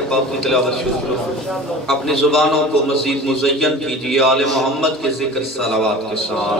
पाक की तिलावत शुरू करो अपनी जुबानों को मजीद मुजयन कीजिए आल मोहम्मद के ज़िक्र सलावात के साथ।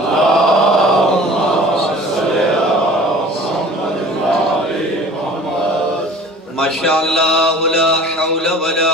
हौल वला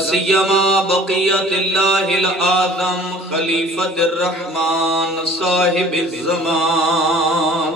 सियमा बक़ियतिल्लाहिल आज़म खलीफतिर रहमान साहिबिज़ ज़मान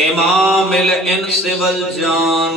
इमामिल इंस वल जान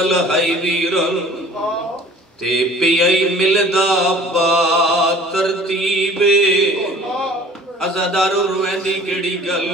ਨਾਲ ਹਾਈ ਵੀਰਨ ਤੇ ਪਿਆਈ ਮਿਲਦਾ ਬਾ ਤਰਤੀਬੇ ਅਜ਼ਾਦਾਰ ਰਵੈਂਦੀ ਕਿਹੜੀ ਗੱਲ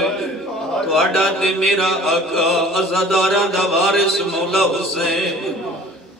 ਤੁਹਾਡਾ ਤੇ ਮੇਰਾ ਆਕਾ ਅਜ਼ਾਦਾਰਾਂ ਦਾ ਵਾਰਿਸ ਮੌਲਾ ਹੁਸੈਨ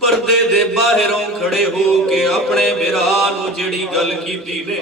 ਪਰਦੇ ਦੇ ਬਾਹਰੋਂ ਖੜੇ ਹੋ ਕੇ ਆਪਣੇ ਵਿਰਾ ਨੂੰ ਜਿਹੜੀ ਗੱਲ ਕੀਤੀ ਨੇ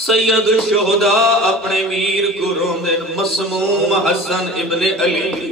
सैयद शोहदा अपने वीर को मसमूम हसन इब्ने अली।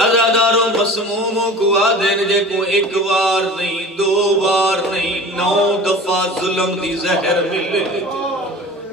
अजादारों मसमूमों को आदेन जे को एक बार नहीं, दो बार नहीं, नौ दफ़ा जुल्म दी जहर मिले।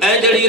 ए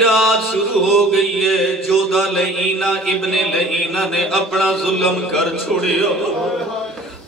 शुरू हो गई है, जोधा लहीना इब्ने लहीना ने अपना जुल्म कर छोड़िया।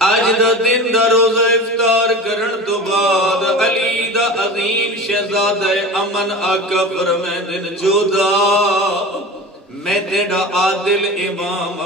ਅੱਜ ਦਾ ਦਿਨ ਦਾ ਰੋਜ਼ਾ ਇਫਤਾਰ ਕਰਨ ਤੋਂ ਬਾਅਦ ਅਲੀ ਦਾ ਅਜ਼ੀਮ ਸ਼ਹਿਜ਼ਾਦਾ ਅਮਨ ਆਕਾ ਫਰਮਾਉਂਦੇ दिन जोदा। मैं तेरा आदिल इमाम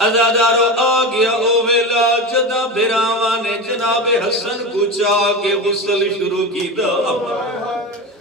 अजादारो आ गया ओ वेला, जदा बिरावा ने जनाबे हसन गुचा के गुसल शुरू की दा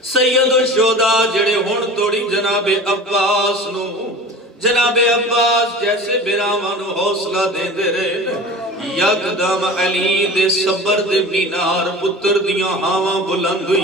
सैयद शोदा जड़े हुन तोड़ी जनाबे अब्बास नु। जनाबे अब्बास जैसे बिरावा नु हौसला दे दे रहे ने। यकदम अली दे सबर दे मीनार पुत्र दिया हावा बुलंद हुई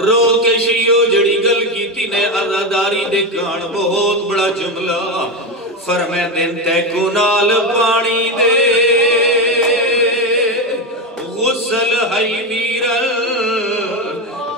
रो के शियो जड़ी गल की थी ने अदादारी दे कान बहुत बड़ा जुमला फरमे दिन तैको नाल पानी दे गुसल हई वीरल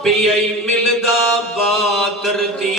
पियई मिलदा बातर दी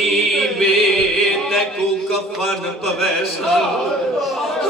बे ते तैको कफन पवैसा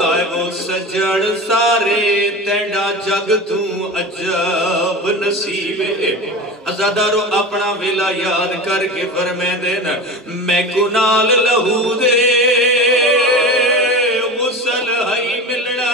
है सजन सारे तेंडा जग तू अजब नसीबे आजादारो अपना वेला याद करके फरमे देन मैं कुनाल लहू दे मुसल हई मिलना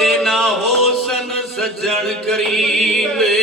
ते ना हो सन सजन करीबे,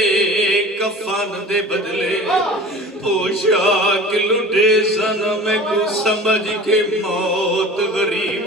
कफन दे बदले। पोशाक लुटे सन मैं को समझ के मौत गरीब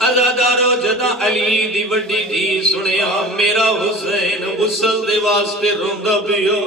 अजादारो जदा अली दी वड्डी धी सुनिया मेरा हुसैन गुसल दे वास्ते रोंदा पिया,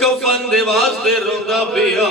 कफन दे वास्ते रोंदा पिया।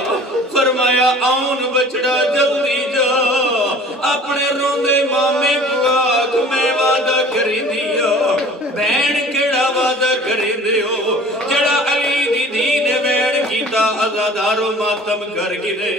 फरमाया आउन बछड़ा जल्दी जा, अपने रोंदे मामे को मैं वादा करी दिया। भैन केड़ा वादा करी दियो जड़ा अली दी धी ने बैण कीता अजादारो मातम कर गिरे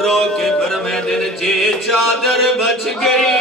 रो के फरमाए दिन जे चादर बच गई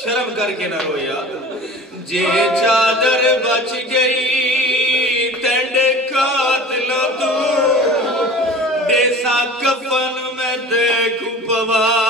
शर्म करके न रोया जे चादर बच गई तेंडे कातलो तू देसा कफन में देख पवाए बिन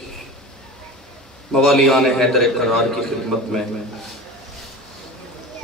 मवालियान हैदर करार की खिदमत में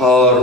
और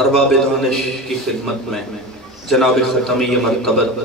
अरबाब दानिश की खिदमत में जनाब ख़तमी मरतबत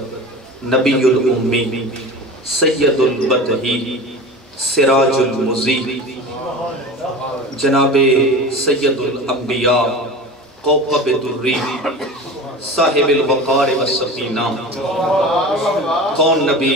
नबीउम्मी सैयदुलबतही सिराजुलमुज़ी जनाब सैयदुलअंबिया कौकबदुर्री साहिबुल वक़ार कौन नबी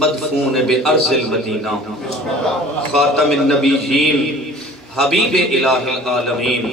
मदफून बे अर्ज़िल मदीना ख़ातमुन नबीयीन हबीब आलमीन,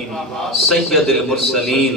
सैयदुल मुरसलीन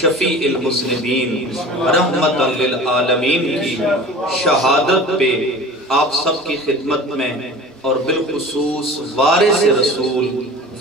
शफीउल मुस्लिमीन रहमतल लिल आलमीन की शहादत पे आप सबकी खिदमत में और बिलखसूस वारिस रसूल,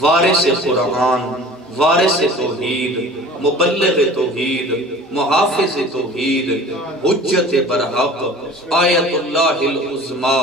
वारिस कुरान वारिस तौहीद, मुबल्लिग तौहीद, मुहाफिज तौहीद, हुज्जत बरहक, आयतुल्लाहिल उज़मा।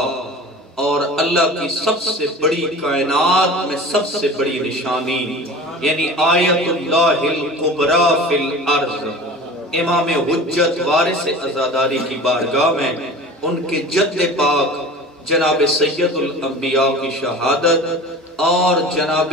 और अल्लाह की सबसे बड़ी कायनात में सबसे बड़ी निशानी, यानी आयतुल्लाहिल कुबरा फिल अर्ज़। इमाम हुज्जत वारिस अजादारी की बारगाह में उनके जद पाक जनाब सैयदुल अंबिया की शहादत और जनाब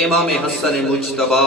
इमाम हसन मुजतबा,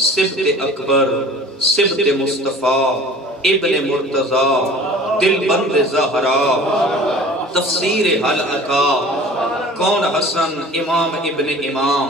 सिबत अकबर, सिबत मुस्तफ़ा, इबन मुर्तज़ा दिल बंद जहरा, तफसीर हल अका कौन हसन, इमाम इबन इमाम,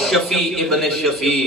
शफी इबन शफी,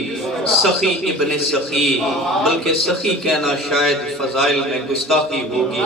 सखी इबन सखी, बल्कि सखी कहना शायद फजाइल में गुस्ताखी होगी।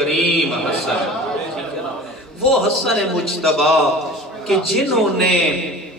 करीम हसन। वो हसन मुशतबा कि जिन्होंने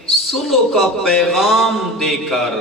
सुलो का पैगाम देकर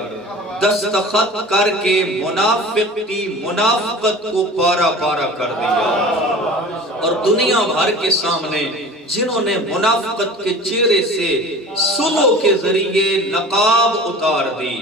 दस्तखत करके मुनाफिक की मुनाफत को पारा पारा कर दिया। और दुनिया भर के सामने जिन्होंने मुनाफत के चेहरे से सुलो के ज़रिए नकाब उतार दी,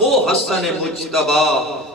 वो हसन मुजतबा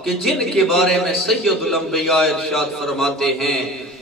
कि जिनके बारे में सैयदुल अंबिया इरशाद फरमाते हैं,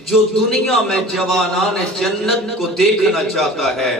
जो दुनिया में जवानान जन्नत को देखना चाहता है।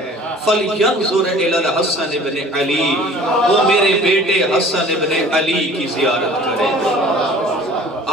फल हसन इब्ने अली, वो मेरे बेटे हसन इब्ने अली की जियारत करे।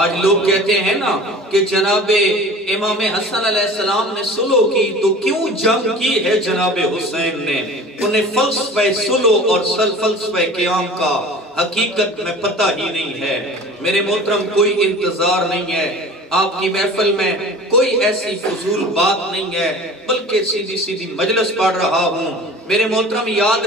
आज लोग कहते हैं ना कि जनाबे इमाम हसन सलाम ने सुलो की तो क्यों जंग की है जनाबे हुसैन ने? उन्हें फलसफे सुलो और फलसफे क्याम का हकीकत में पता ही नहीं है। मेरे मोहतरम, कोई इंतज़ार नहीं है। आपकी महफिल में कोई ऐसी फजूल बात नहीं है, बल्कि सीधी सीधी मजलिस पढ़ रहा हूँ। मेरे मोहतरम, याद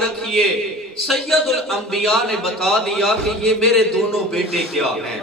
रखिए, सैयदुल अंबिया ने बता दिया कि ये मेरे दोनों बेटे क्या हैं।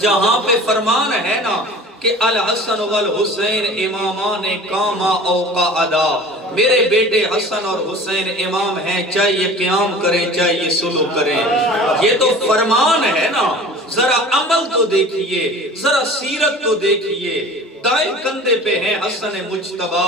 जहाँ पे फरमान है ना कि अल हसन वल हुसैन इमामा ने कामा औका अदा। मेरे बेटे हसन और हुसैन इमाम हैं चाहे ये क्याम करें चाहे ये सुलू करें। ये तो फरमान है ना, जरा अमल तो देखिए, जरा सीरत तो देखिए। दाएँ कंधे पे है हसन मुजतबा,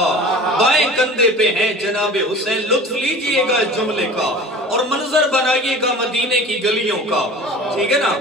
बाएँ कंधे पे है जनाब हुसैन। लुत्फ लीजिएगा जुमले का और मंजर बनाइएगा मदीने की गलियों का। ठीक है ना?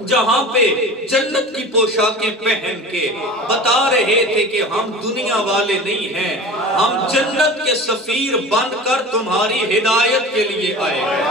जहाँ पे जन्नत की पोशाकें पहन के बता रहे थे कि हम दुनिया वाले नहीं हैं। हम जन्नत के सफीर बनकर तुम्हारी हिदायत के लिए आए हैं।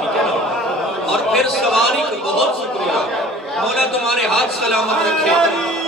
ठीक है ना? और फिर सवारी का बहुत शुक्रिया। बोला तुम्हारे हाथ सलामत रखे।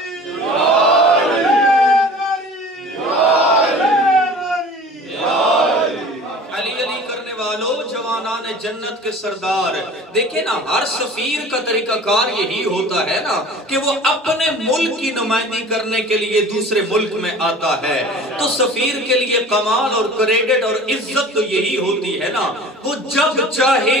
जन्नत के सरदार। देखे ना, हर सफीर का तरीकाकार यही होता है ना, कि वो अपने मुल्क की नुमाइंदी करने के लिए दूसरे मुल्क में आता है। तो सफीर के लिए कमाल और क्रेडिट और इज़्ज़त तो यही होती है ना। वो जब चाहे,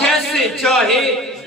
जैसे चाहे,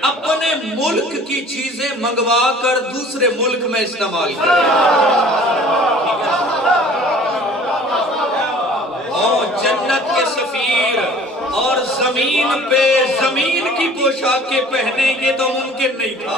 अपने मुल्क की चीज़ें मंगवा कर दूसरे मुल्क में इस्तेमाल करे। जन्नत के सफीर और ज़मीन पे ज़मीन की पोशाकें पहनेंगे तो मुमकिन नहीं था।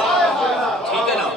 ठीक है ना?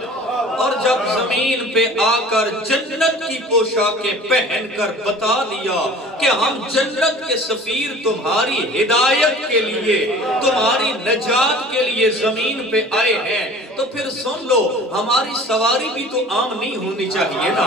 और जब ज़मीन पे आकर जन्नत की पोशाकें पहनकर बता दिया कि हम जन्नत के सफीर तुम्हारी हिदायत के लिए, तुम्हारी नजात के लिए ज़मीन पे आए हैं तो फिर सुन लो, हमारी सवारी भी तो आम नहीं होनी चाहिए ना।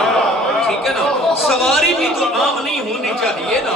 ठीक है ना? सवारी भी तो आम नहीं होनी चाहिए ना।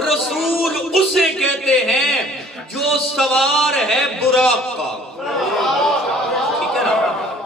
रसूल उसे कहते हैं, जो सवार है बुराक का ठीक है ना?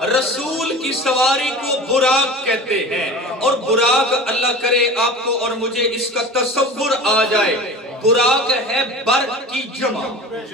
रसूल की सवारी को बुराक कहते हैं। और बुराक अल्लाह करे आपको और मुझे इसका तस्वुर आ जाए। बुराक है बर्फ़ की जमा।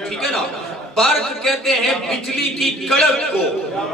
ठीक है ना? बर्फ़ कहते हैं बिजली की कड़क को।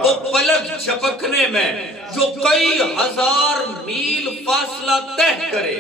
वो पलक झपकने में जो कई हज़ार मील फासला तय करे।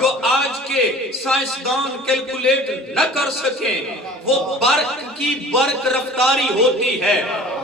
जो आज के साइंसदान कैलकुलेट न कर सके, वो बर्क की बर्क रफ्तारी होती है।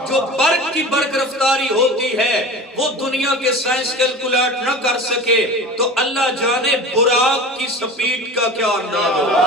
जो बर्क की बर्क रफ्तारी होती है, वो दुनिया के साइंस कैलकुलेट न कर सके तो अल्लाह जाने बुराक की स्पीड का क्या अंदाज होगा?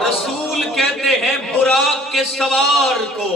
रसूल कहते हैं, बुराक के सवार को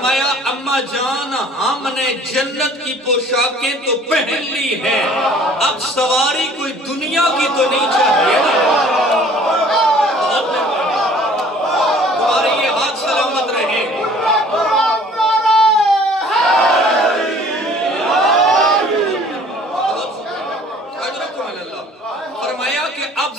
फरमाया, अम्मा जान, हमने जन्नत की पोशाकें तो पहन ली है। अब सवारी कोई दुनिया की तो नहीं चाहिए ना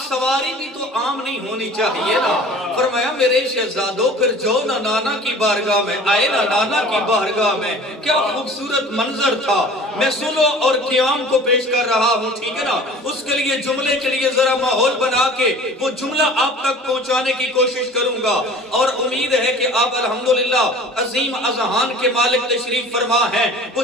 सवारी भी तो आम नहीं होनी चाहिए ना। फरमाया, मेरे शहजादो, फिर जो ना नाना की बारगाह में, आए ना नाना की बारगाह में। क्या खूबसूरत मंजर था। मैं सुनो और क्याम को पेश कर रहा हूँ, ठीक है ना? उसके लिए, जुमले के लिए जरा माहौल बना के, वो जुमला आप तक पहुँचाने की कोशिश करूँगा। और उम्मीद है कि आप, अल्हम्दुलिल्लाह, अजीम अजहान के मालिक तशरीफ़ फरमा है। वो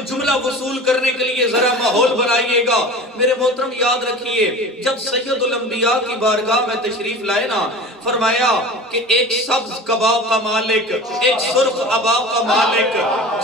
जुमला वसूल करने के लिए जरा माहौल बनाइएगा। मेरे मोहतरम, याद रखिए, जब सैयद की बारगाह में तशरीफ़ लाए ना फरमाया कि एक सब्ज कबाब का मालिक, एक सुर्ख अबाब का मालिक,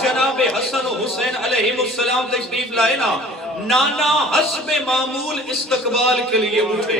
जनाब हसन हुसैन अलैहिस्सलाम तशरीफ़ लाए ना, नाना हसब मामूल इस्तकबाल के लिए उठे।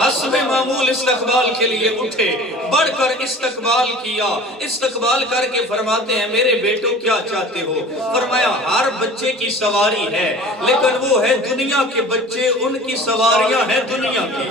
हसब मामूल इस्तकबाल के लिए उठे, बढ़कर इस्तकबाल किया। इस्तकबाल करके फरमाते हैं, मेरे बेटो, क्या चाहते हो? फरमाया, हर बच्चे की सवारी है, लेकिन वो है दुनिया के बच्चे, उनकी सवारियाँ हैं दुनिया की।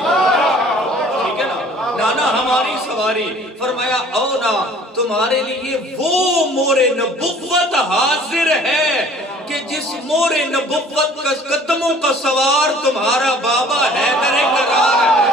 ठीक है ना? नाना, हमारी सवारी। फरमाया ओ ना, तुम्हारे लिए वो मोरे नबुवत हाजिर है कि जिस मोर नबुवत का कदमों का सवार तुम्हारा बाबा है तेरे करार है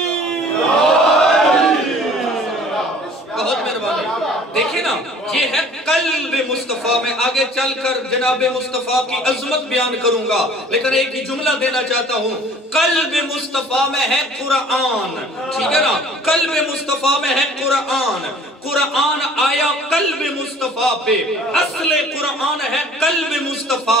ये है कल्ब मुस्तफ़ा में आगे चलकर जनाब मुस्तफ़ा की अजमत बयान करूँगा। लेकिन एक ही जुमला देना चाहता हूँ, कल्ब मुस्तफ़ा में है कुरान। ठीक है ना? कल्ब मुस्तफ़ा में है कुरान। कुरान आया कल्ब मुस्तफ़ा पे। असले कुरान है कल्ब मुस्तफ़ा।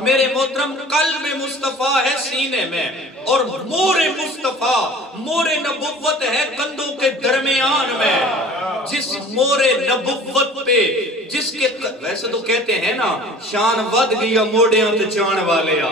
मेरे मोहतरम, कल्ब मुस्तफ़ा है सीने में। और मोरे मुस्तफ़ा, मोरे नबुवत है कंधों के दरमियान में। जिस मोरे नबुवत पे जिसके वैसे तो कहते हैं ना, शान वध गई मोड़े तो चाण वाले आ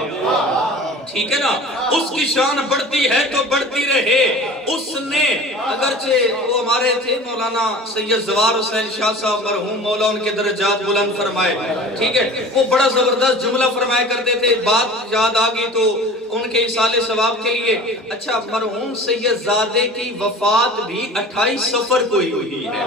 ठीक है ना? उसकी शान बढ़ती है तो बढ़ती रहे। उसने, अगरचे वो हमारे थे मौलाना सैयद जवार हुसैन शाह साहब, मरहूम मौला उनके दर्जात बुलंद फरमाए। ठीक है? वो बड़ा ज़बरदस्त जुमला फरमाया करते थे। बात याद आ गई तो उनके इसाले सवाब के लिए अच्छा मरहूम सैयद जादे की वफात भी 28 सफ़र को ही हुई है।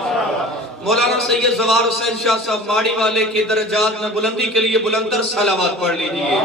मौलाना सैयद जवार हुसैन शाह साहब माड़ी वाले के दर्जात में बुलंदी के लिए बुलंदर सलावात पढ़ लीजिए।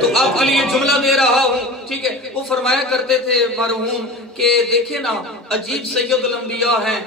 तो आपके लिए जुमला दे रहा हूँ, ठीक है? वो फरमाया करते थे मरहूम के, देखे ना, अजीब सैयद लंबिया है।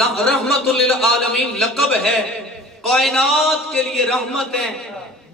रहमतुल आलमीन, लकब है। कायनात के लिए रहमत है।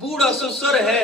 बूढ़ा सुसर है।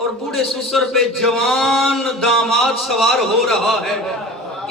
और बूढ़े सुसर पे जवान दामाद सवार हो रहा है।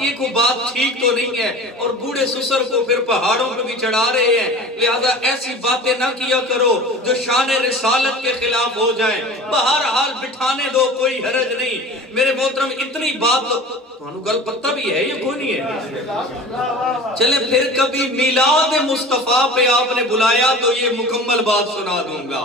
ये को बात ठीक तो नहीं है। और बूढ़े सुसर को फिर पहाड़ों पर भी चढ़ा रहे हैं। लिहाजा ऐसी बातें ना किया करो जो शान रिसालत के खिलाफ हो जाए। बहर हाल बिठाने दो, कोई हरज नहीं। मेरे मोहतरम, इतनी बात तो गल पत्ता भी है ये कोई नहीं है चले फिर कभी मिलाद मुस्तफ़ा पे आपने बुलाया तो ये मुकम्मल बात सुना दूँगा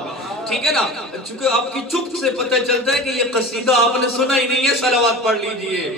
ठीक है ना चूँकि आपकी चुप से पता चलता है कि ये कसीदा आपने सुना ही नहीं है सलावात पढ़ लीजिए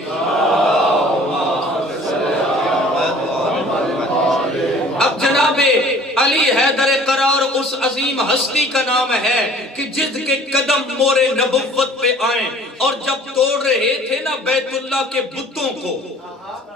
अब जनाबे अली हैदर करार उस अजीम हस्ती का नाम है कि जिसके कदम मोरे नबुवत पे आए और जब तोड़ रहे थे ना बैतुल्ला के बुतों को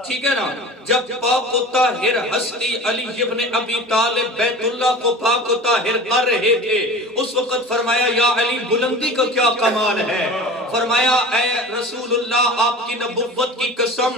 ठीक है ना? जब पाक ताहिर हस्ती अली इब्ने अबी तालिब बैतुल्ला को पाक ताहिर कर रहे थे, उस वक्त फरमाया, या अली, बुलंदी का क्या कमाल है? फरमाया ए रसूलुल्लाह, आपकी नबुव्वत की कसम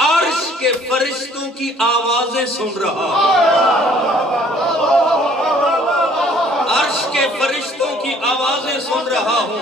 अर्श के फरिश्तों की आवाज़ें सुन रहा अर्श के फरिश्तों की आवाज़ें सुन रहा हूँ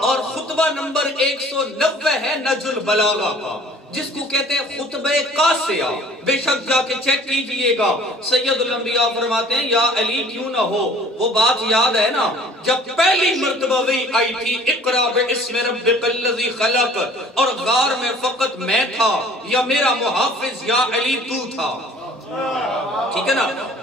और खुतबा नंबर 190 है नजुल बलागा का। जिसको कहते हैं खुतबे कासिया। बेशक जाके चेक कीजिएगा। सैयद लंबिया फरमाते हैं, या अली, क्यों ना हो? वो बात याद है ना? जब पहली मर्तबा वही आई थी, इकरा इसमें रब्बिकल्लजी खलक और गार में फकत मैं था, या मेरा मुहाफिज या अली तू था। ठीक है ना?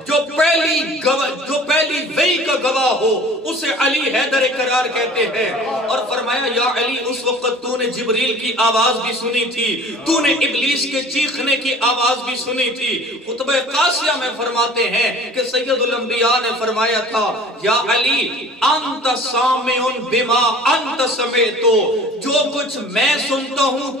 जो पहली जो पहली वही का गवाह हो, उसे अली हैदर करार कहते हैं। और फरमाया, या अली, उस वक्त तूने जिबरील की आवाज़ भी सुनी थी, तूने इबलीस के चीखने की आवाज़ भी सुनी थी। खुतबे कासिया में फरमाते हैं कि सैयदुल अंबिया ने फरमाया था, या अली, अंत सामिउन बिमा अंत समय तो जो कुछ मैं सुनता हूँ,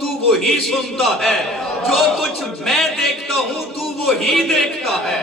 तू वो ही सुनता है। जो कुछ मैं देखता हूँ तू वो ही देखता है।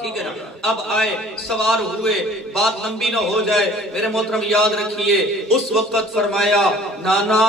ठीक है ना? अब आए सवार हुए बात लंबी ना हो जाए मेरे मोहतरम याद रखिए उस वक्त फरमाया नाना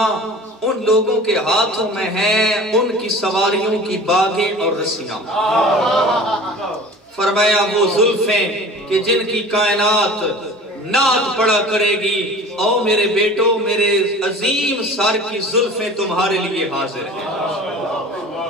उन लोगों के हाथों में है उनकी सवारियों की बागें और रस्सियाँ। फरमाया वो जुल्फे कि जिनकी कायनात नात पड़ा करेगी। ओ मेरे बेटो, मेरे अजीम सर की जुल्फे तुम्हारे लिए हाजिर है।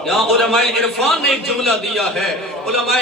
यहाँ इरफान ने एक जुमला दिया है।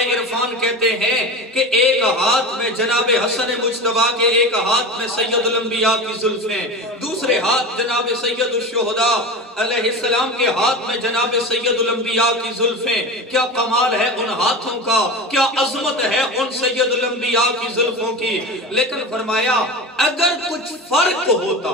इरफान कहते हैं कि एक हाथ में जनाब हसन मुशतबा के एक हाथ में सैयदुलंबिया की जुल्फें दूसरे हाथ जनाब सैयदुलशहदा अलैहिस्सलाम के हाथ में जनाब सैयदुलंबिया की जुल्फें। क्या कमाल है उन हाथों का? क्या अजमत है उन सैयदुलंबिया की जुल्फों की? लेकिन फरमाया अगर कुछ फ़र्क होता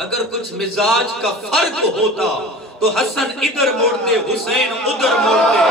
अगर कुछ मिजाज का फ़र्क होता तो हसन इधर मोड़ते, हुसैन उधर मोड़ते।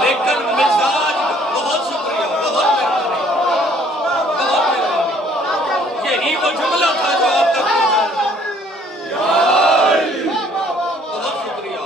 लेकिन मिजाज बहुत शुक्रिया, बहुत बहुत यही वो जुमला था जो आप तक बहुत शुक्रिया।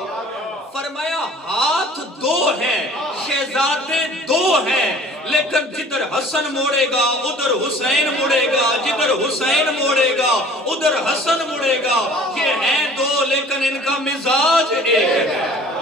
फरमाया, हाथ दो हैं, शहजादे दो हैं। लेकिन जिधर हसन मोड़ेगा, उधर हुसैन मुड़ेगा, जिधर हुसैन मोड़ेगा, उधर हसन मुड़ेगा। ये हैं दो, लेकिन इनका मिजाज एक है।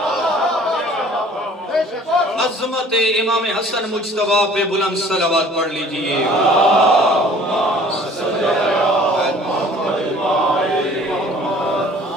अजमत इमाम हसन मुशतबा पे बुलंद सलावात पढ़ लीजिए।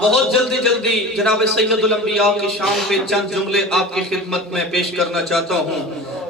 बहुत जल्दी जल्दी, जनाब सैयदुल अंबिया की शाम पे चंद जुमले आपकी खिदमत में पेश करना चाहता हूँ।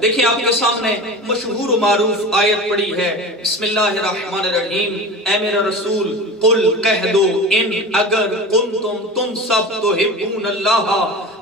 देखिए आपके सामने मशहूर मारूफ आयत पड़ी है। बिस्मिल्लाहिर्रहमानिर्रहीम। ए मेरा रसूल, कुल कह दो, इन अगर कुन तुम सब तो हिब्बून अल्लाह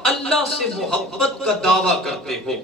अल्लाह से मोहब्बत का दावा करते हो।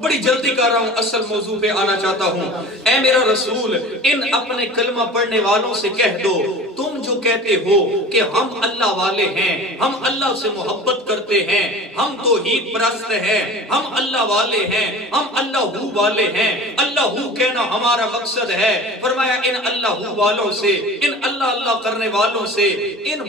बड़ी जल्दी कर रहा हूँ, असल मौजू पे आना चाहता हूँ। ए मेरा रसूल, इन अपने कलमा पढ़ने वालों से कह दो तुम जो कहते हो कि हम अल्लाह वाले हैं, हम अल्लाह से मोहब्बत करते हैं, हम तो ही प्रस्त हैं, हम अल्लाह वाले हैं, हम अल्लाह वाले हैं, अल्लाह कहना हमारा मकसद है। फरमाया, इन अल्लाह वालों से, इन अल्लाह अल्लाह करने वालों से, इन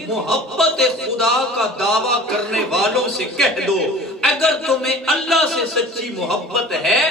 मोहब्बत खुदा का दावा करने वालों से कह दो, अगर तुम्हें अल्लाह से सच्ची मोहब्बत है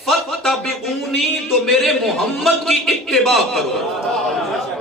फतबिऊनी तो मेरे मोहम्मद की इत्तिबा करो।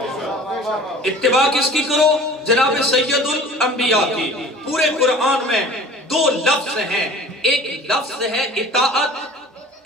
इत्तिबा किसकी करो, जनाब सैयदुल अंबिया की। पूरे कुरान में दो लफ्ज हैं। एक लफ्ज है इताअत,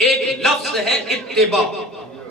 एक लफ्ज है इत्तिबा।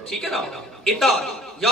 ठीक है ना? इताअत। या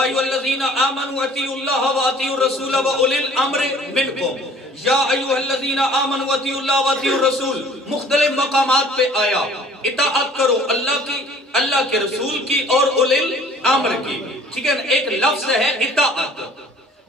आमनु व रसूल व उलिल अम्र मिनकुम। या अय्युहल्लज़ीना आमनु अतीउल्लाह व अतीउर रसूल मुख्तलिफ़ मकामात पे आया। इताअत करो अल्लाह की, अल्लाह के रसूल की और उलिल अम्र की। ठीक है एक लफ्ज है इताअत।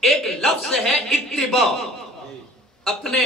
एक लफ्ज है इत्तिबा। अपने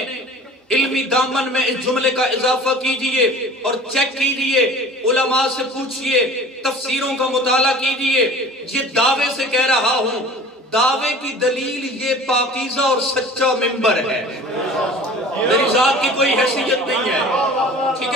इल्मी दामन में इस जुमले का इजाफा कीजिए और चेक कीजिए, उलमा से पूछिए, तफसीरों का मुताला कीजिए। ये दावे से कह रहा हूँ, दावे की दलील ये पाकिजा और सच्चा मिंबर है। मेरी जात की कोई हैसियत नहीं है।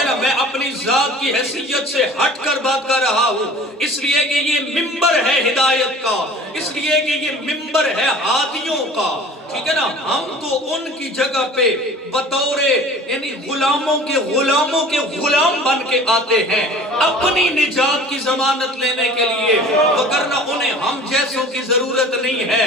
ठीक है ना मैं अपनी जात की हैसियत से हटकर बात कर रहा हूँ, इसलिए कि ये मिंबर है हिदायत का, इसलिए कि ये मिंबर है हादियों का, ठीक है ना? हम तो उनकी जगह पे बतौरे, यानी गुलामों के गुलामों के गुलाम बन के आते हैं, अपनी निजात की जमानत लेने के लिए। वरना उन्हें हम जैसों की ज़रूरत नहीं है।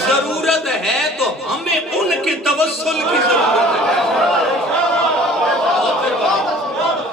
ज़रूरत है तो हमें उनके तवसल की ज़रूरत है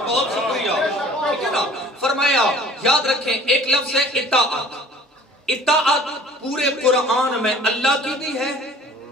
बहुत शुक्रिया ठीक है ना फरमाया, याद रखें, एक लफ्ज है इताअत। इताअत पूरे कुरान में अल्लाह की भी है,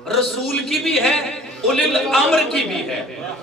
रसूल की भी है, उलिल अमर की भी है।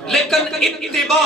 लेकिन इत्तिबा,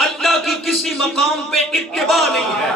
अल्लाह की किसी मकाम पे इत्तिबा नहीं है।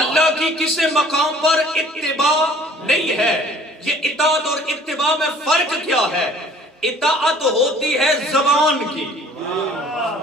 अल्लाह की किसी मकाम पर इत्तिबा नहीं है। ये इताद और इत्तिबा में फ़र्क क्या है? इताअत होती है जबान की।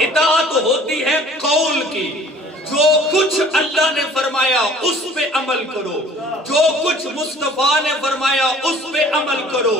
इताअत होती है कौल की। जो कुछ अल्लाह ने फरमाया, उस पे अमल करो। जो कुछ मुस्तफ़ा ने फरमाया, उस पे अमल करो।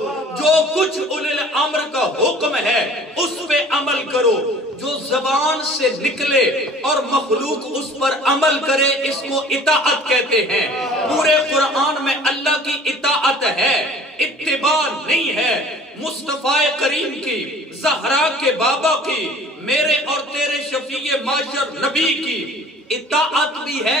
जो कुछ उलिल अमर का हुक्म है, उस पे अमल करो। जो जबान से निकले और मखलूक उस पर अमल करे, इसको इताअत कहते हैं। पूरे कुरान में अल्लाह की इताअत है, इत्तिबा नहीं है। मुस्तफ़ा करीम की, जहरा के बाबा की, मेरे और तेरे शफी माशर नबी की इताअत भी है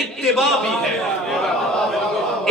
इत्तिबा भी है।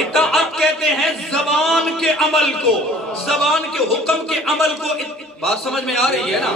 इताअत कहते हैं, जबान के अमल को, जबान के हुक्म के अमल को बात समझ में आ रही है ना?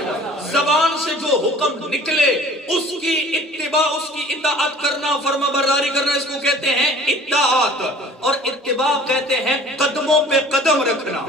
जबान से जो हुक्म निकले, उसकी इत्तिबा उसकी इताअत करना फर्मा बरदारी करना, इसको कहते हैं इताअत और इत्तिबा कहते हैं कदमों पे कदम रखना।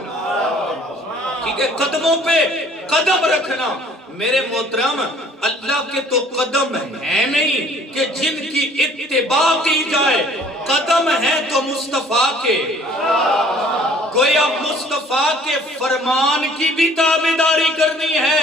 ठीक है? कदमों पे कदम रखना। मेरे मोहतरम अल्लाह के तो कदम है। नहीं कि जिनकी इत्तिबा की जाए कदम है तो मुस्तफ़ा के। गोया मुस्तफ़ा के फरमान की भी ताबेदारी करनी है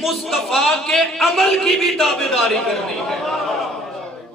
मुस्तफ़ा के अमल की भी ताबेदारी करनी है।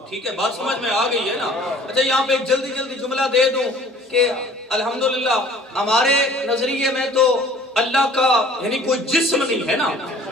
ठीक है बात समझ में आ गई है ना? अच्छा यहाँ पे जल्दी जल्दी जुमला दे दूँ कि अल्हम्दुलिल्लाह हमारे नज़रिए में तो अल्लाह का यानी कोई जिस्म नहीं है ना?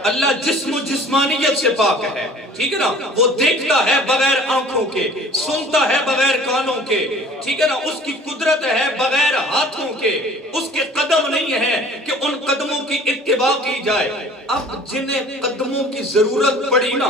अल्लाह जिस्म जिस्मानियत से पाक है। ठीक है ना? वो देखता है बगैर आँखों के, सुनता है बगैर कानों के। ठीक है ना? उसकी कुदरत है बगैर हाथों के। उसके कदम नहीं है कि उन कदमों की इत्तिबा की जाए। अब जिन्हें कदमों की ज़रूरत पड़ी ना,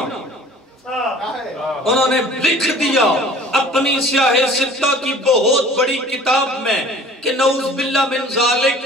उन्होंने लिख दिया अपनी स्याह सित्ता की बहुत बड़ी किताब में कि नऊज बिल्ला मिन जालिक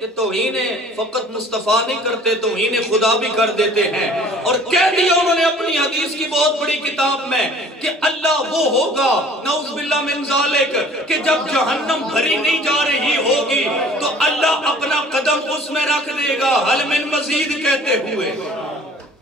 कि तोहीन फकत मुस्तफ़ा नहीं करते, तोहीन खुदा भी कर देते हैं। और कह दिया उन्होंने अपनी हदीस की बहुत बड़ी किताब में कि अल्लाह वो होगा नऊज बिल्ला मिन जालिक, कि जब जहन्नम भरी नहीं जा रही होगी तो अल्लाह अपना कदम उसमें रख देगा, हल मिन मजीद कहते हुए।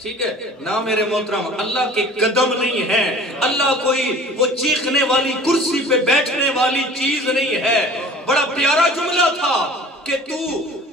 ठीक है? ना मेरे मोहतरम, अल्लाह के कदम नहीं है। अल्लाह कोई वो चीखने वाली कुर्सी पे बैठने वाली चीज़ नहीं है। बड़ा प्यारा जुमला था। कि तू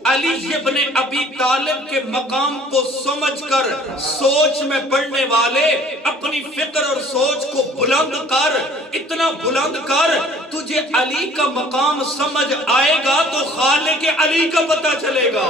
अली इब्ने अबी तालिब के मकाम को समझकर सोच में पढ़ने वाले अपनी फ़िक्र और सोच को बुलंद कर, इतना बुलंद कर, तुझे अली का मकाम समझ आएगा तो खाले के अली का पता चलेगा।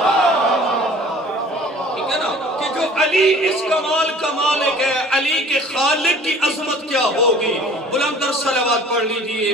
ठीक है ना? कि जो अली इस कमाल का मालिक है, अली के खालिक की अजमत क्या होगी? बुलंदर सलावत पढ़ लीजिए।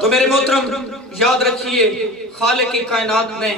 तो मेरे मोहतरम, याद रखिए खाले की कायनात ने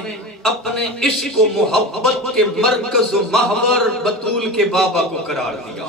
अपने इश्क को मोहब्बत के मरकज महवर बतूल के बाबा को करार दिया।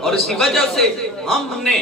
और इसी वजह से हमने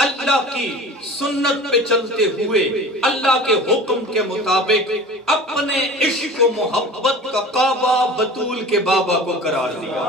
अल्लाह की सुन्नत पे चलते हुए, अल्लाह के हुक्म के मुताबिक अपने इश्क को मोहब्बत का काबा बतूल के बाबा को करार दिया।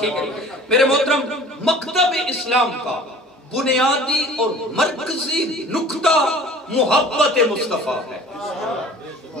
ठीक है। मेरे मोहतरम, मकतब इस्लाम का बुनियादी और मरकजी नुकता मोहब्बत मुस्तफ़ा है।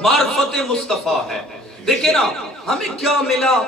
मार्फत मुस्तफ़ा है। देखे ना, हमें क्या मिला?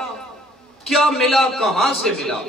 क्या मिला? कहाँ से मिला?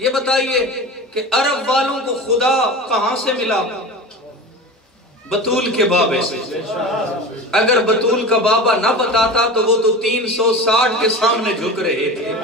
ये बताइए कि अरब वालों को खुदा कहाँ से मिला? बतूल के बाबे से। अगर बतूल का बाबा ना बताता तो वो तो 360 के सामने झुक रहे थे।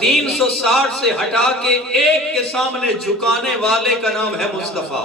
360 से हटा के एक के सामने झुकाने वाले का नाम है मुस्तफ़ा।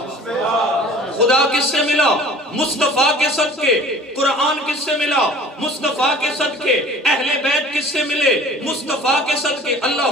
खुदा किससे मिला? मुस्तफ़ा के सदके। कुरान किससे मिला? मुस्तफ़ा के सदके। अहले बैत किससे मिले? मुस्तफ़ा के सदके। अल्लाह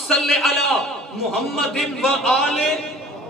सल्ले अला मुहम्मदिन व आले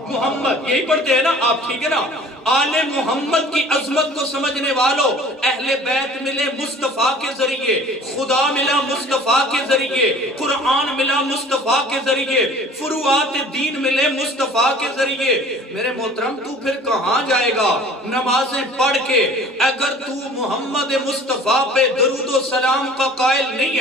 मोहम्मद, यही पढ़ते हैं ना आप, ठीक है ना? आले मोहम्मद की अजमत को समझने वालों, अहले बैत मिले मुस्तफ़ा के ज़रिए, खुदा मिला मुस्तफ़ा के ज़रिए, कुरान मिला मुस्तफ़ा के ज़रिए, फुरुआत दीन मिले मुस्तफ़ा के ज़रिए। मेरे मोहतरम, तू फिर कहाँ जाएगा? नमाजें पढ़ के, अगर तू मोहम्मद मुस्तफ़ा पे दरूद सलाम का कायल नहीं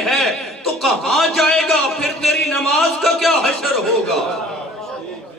है तो कहाँ जाएगा? फिर तेरी नमाज़ का क्या हशर होगा?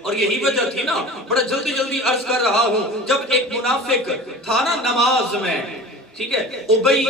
और यही वजह थी ना, बड़ा जल्दी जल्दी अर्ज़ कर रहा हूँ, जब एक मुनाफिक था ना नमाज़ में, ठीक है, उबई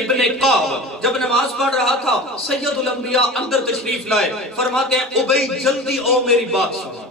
इब्ने काब, जब नमाज़ पढ़ रहा था, सैयदुल अंबिया अंदर तशरीफ़ लाए, फरमाते हैं, उबई, जल्दी आओ मेरी बात सुनो।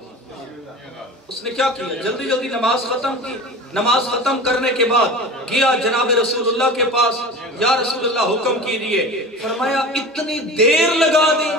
उसने क्या किया? जल्दी जल्दी नमाज़ खत्म की। नमाज़ खत्म करने के बाद गया जनाब रसूलुल्लाह के पास, या रसूलुल्लाह हुक्म कीजिए। फरमाया, इतनी देर लगा दी।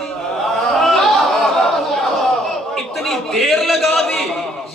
इतनी देर लगा दी।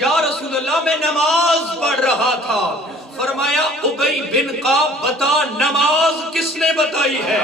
या रसूलुल्लाह, मैं नमाज़ पढ़ रहा था। फरमाया, उबई बिन का बता नमाज़ किसने बताई है?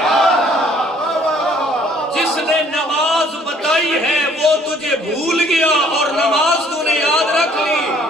जिसने नमाज़ बताई है, वो तुझे भूल गया और नमाज़ तूने याद रख ली।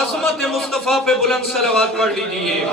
असमत मुस्तफ़ा पे बुलंद सलावत पढ़ लीजिए।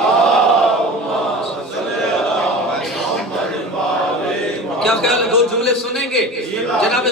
क्या ख्याल है दो जुमले सुनेंगे, जनाब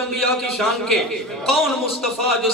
अंबिया की शान के, कौन मुस्तफ़ा जो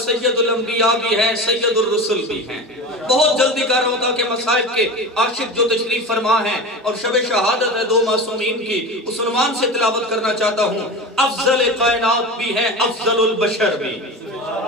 अंबिया भी है सैदुलरसुल भी हैं? बहुत जल्दी कर रहा होता कि मसाइब के आशिक जो तशरीफ़ फरमा हैं और शब शहादत है दो मासूमीन की, उस उनवान से तिलावत करना चाहता हूँ। अफजल कायनात भी है अफजल बशर भी।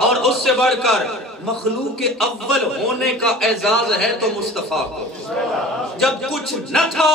और उससे बढ़कर, मखलूक के अव्वल होने का एजाज है तो मुस्तफ़ा को। जब कुछ न था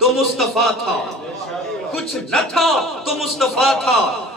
तो मुस्तफ़ा था। कुछ न था तो मुस्तफ़ा था।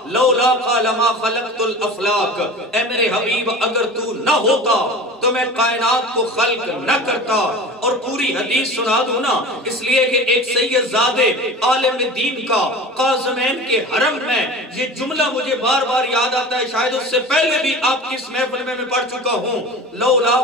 मेरे हबीब, अगर तू न होता तो मैं कायनात को खल्क न करता। और पूरी हदीस सुना दूँ ना, इसलिए कि एक आलम दीन का काजमैन के हरम में, ये जुमला मुझे बार बार याद आता है, शायद उससे पहले भी आपकी इस महफिल में मैं पढ़ चुका हूँ। लौला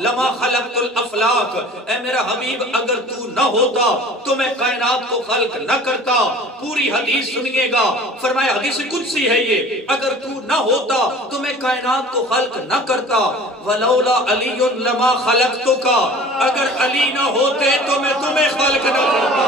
लमा खलकतुल अफलाक। ए मेरा हबीब, अगर तू न होता तो मैं कायनात को खल्क न करता। पूरी हदीस सुनिएगा। फरमाया, हदीस कुछ सी है ये। अगर तू ना होता तो मैं कायनात को खल्क न करता। वलौला अली लमा खलक तो का अगर अली ना होते तो मैं तुम्हें खल्क न करता।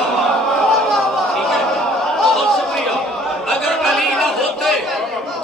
ठीक है? बहुत शुक्रिया। अगर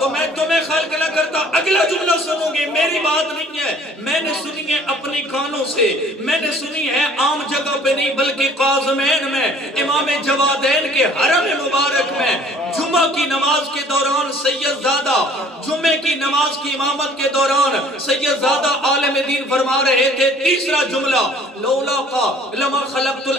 तो मैं तुम्हें खल्क न करता, अगला जुमला सुनोगे, मेरी बात नहीं है। मैंने सुनी है अपनी कानों से, मैंने सुनी है आम जगह पे नहीं, बल्कि काजमैन में, इमाम जवादैन के हरम मुबारक में। जुमा की नमाज़ के दौरान सैयद जादा जुमे की नमाज़ की इमामत के दौरान सैयद जादा आलम दीन फरमा रहे थे। तीसरा जुमला, लौला का, लमा खलकतुल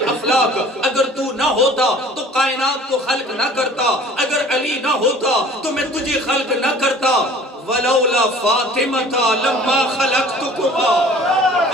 अफलाक अगर तू ना होता तो कायनात को खल्क ना करता। अगर अली ना होता तो मैं तुझे खल्क ना करता, वलौला फातिमा लम्मा खलकतुकुमा।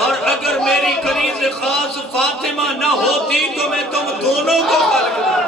और अगर मेरी करीज खास फातिमा न होती तो मैं तुम दोनों को खलक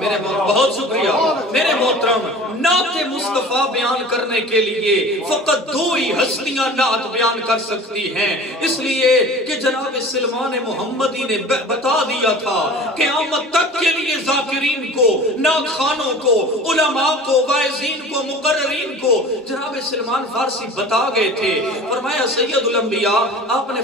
मेरे मोह- बहुत शुक्रिया मेरे मोहतरम, नात मुस्तफ़ा बयान करने के लिए फकत दो ही हस्तियाँ नात बयान कर सकती हैं। इसलिए कि जनाब सलमान मोहम्मदी ने बता दिया था कि आमद तक के लिए जाकिरीन को नात खानों को, उलमा को, वायजीन को मुकर्रीन को, जनाब सलमान फारसी बता गए थे। फरमाया सैयद उलंबिया आपने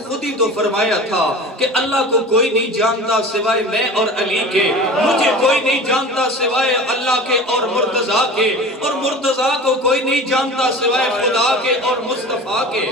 खुद ही तो फरमाया था कि अल्लाह को कोई नहीं जानता सिवाय मैं और अली के। मुझे कोई नहीं जानता सिवाय अल्लाह के और मुर्तजा के, और मुर्तजा को कोई नहीं जानता सिवाय खुदा के और मुस्तफ़ा के।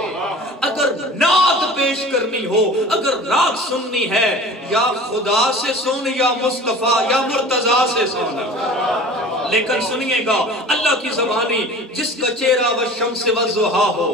अगर नात पेश करनी हो, अगर रात सुननी है, या खुदा से सुन, या मुस्तफ़ा, या मुर्तजा से सुन। लेकिन सुनिएगा, अल्लाह की जबानी, जिसका चेहरा व शम्स व जुहा हो।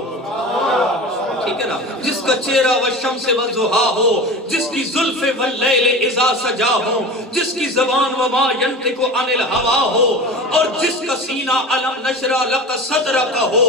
ठीक है ना? जिसका चेहरा व शम्स व जुहा हो, जिसकी जुल्फे व लैले इजा सजा हो, जिसकी जबान व मा यंतिकु अनिल हवा हो, और जिसका सीना अलम नशरा लक सदर का हो,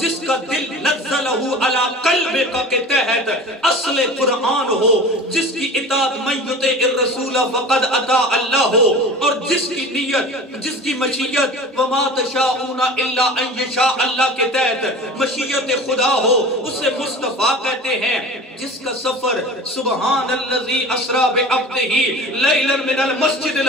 जिसका दिल नज़लहु अला कल्बे का के तहत असले कुरान हो, जिसकी इताअत मय्यत रसूल फकद अता अल्लाह हो, और जिसकी नियत, जिसकी मशीयत व मा तशाऊना इल्ला अन यशा अल्लाह के तहत। मशीयत खुदा हो, उसे मुस्तफ़ा कहते हैं, जिसका सफ़र सुबहान अल्लजी असरा बि अब्दिही लैलन मिनल मस्जिदिल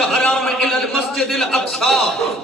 हराम इलल मस्जिदिल अक्सा।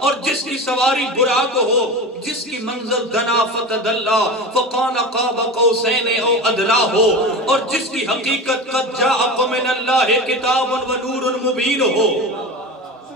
और जिसकी सवारी बुराक हो, जिसकी मंजिल दना फतदल्ला, फकान काब कौसैन औ अदला हो। और जिसकी हकीकत कद जा जाअकुम मिनल्लाहि किताबुन व नूरुन मुबीन हो।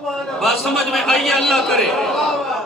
बात समझ में है? अल्लाह करे।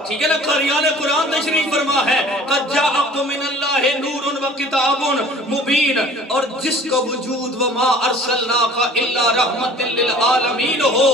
ठीक है ना? करियान कुरान तशरीफ़ फरमा है, कद जाअकुम मिनल्लाहि नूरुन व किताबुन मुबीन। और जिसका वजूद व मा अरसलनाका इल्ला रहमतिल लिल आलमीन हो,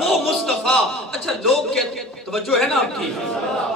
वो मुस्तफ़ा। अच्छा लोग कहते हैं तवज्जो है ना आपकी?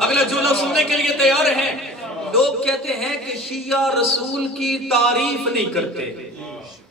अगला जुमला सुनने के लिए तैयार हैं। लोग कहते हैं कि शिया रसूल की तारीफ़ नहीं करते।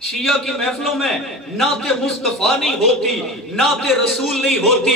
शिया की महफिलों में नाते मुस्तफ़ा नहीं होती नाते रसूल नहीं होती।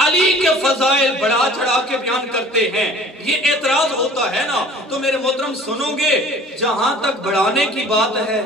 अली के फजाइल बढ़ा चढ़ा के बयान करते हैं। ये एतराज़ होता है ना? तो मेरे मोहतरम, सुनोगे? जहाँ तक बढ़ाने की बात है,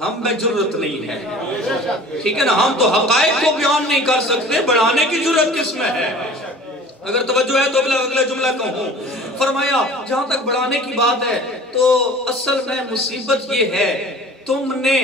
हम में ज़रूरत नहीं है। ठीक है ना? हम तो हकायक को बयान नहीं कर सकते। बढ़ाने की ज़रूरत किसमें है? अगर तवज्जो है तो अगला जुमला कहूँ। फरमाया, जहाँ तक बढ़ाने की बात है तो असल में मुसीबत ये है तुमने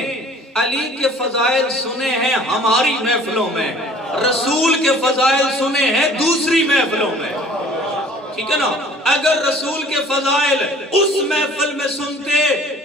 अली के फजाइल सुने हैं हमारी महफिलों में, रसूल के फजाइल सुने हैं दूसरी महफिलों में। ठीक है ना? अगर रसूल के फजाइल उस महफिल में सुनते,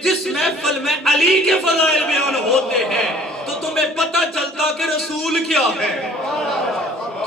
जिस महफिल में अली के फजाइल बयान होते हैं तो तुम्हें पता चलता कि रसूल क्या है।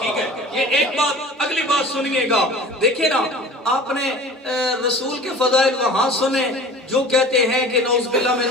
ठीक है। ये एक बात अगली बात सुनिएगा। देखिए ना, आपने रसूल के फजाइल वहाँ सुने, जो कहते हैं कि नौजबिल्ला मिन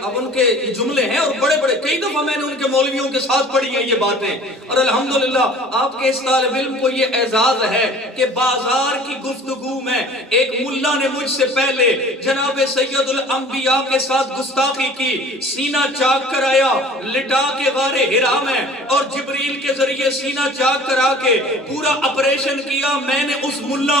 अब उनके जुमले हैं और बड़े बड़े कई दफ़ा मैंने उनके मौलवियों के साथ पढ़ी है ये बातें। और अल्हम्दुलिल्लाह, आपके इस तालिब इल्म को ये एजाज है कि बाज़ार की गुफ्तगु में एक मुल्ला ने मुझसे पहले जनाब सैयदुल अंबिया के साथ गुस्ताखी की, सीना चाक कराया लिटा के गारे हिरा में, और जिब्रील के ज़रिए सीना चाक करा के पूरा ऑपरेशन किया, मैंने उस मुल्ला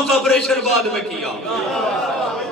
का ऑपरेशन बाद में किया।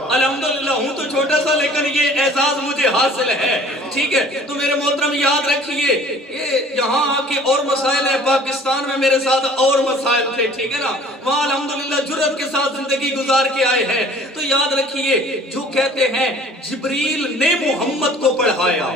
अल्हम्दुलिल्लाह, हूँ तो छोटा सा, लेकिन ये एहसास मुझे हासिल है। ठीक है तो मेरे मोहतरम, याद रखिए, ये यहाँ आके और मसाइल है, पाकिस्तान में मेरे साथ और मसाइल थे, ठीक है ना? वहाँ अल्हम्दुलिल्लाह, जुर्रत के साथ ज़िंदगी गुजार के आए हैं। तो याद रखिए, जो कहते हैं, जिब्रील ने मोहम्मद को पढ़ाया।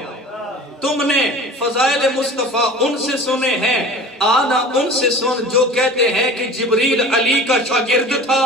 तुमने फजाइल मुस्तफ़ा उनसे सुने हैं। आना उनसे सुन जो कहते हैं कि जिब्रील अली का शागिर्द था।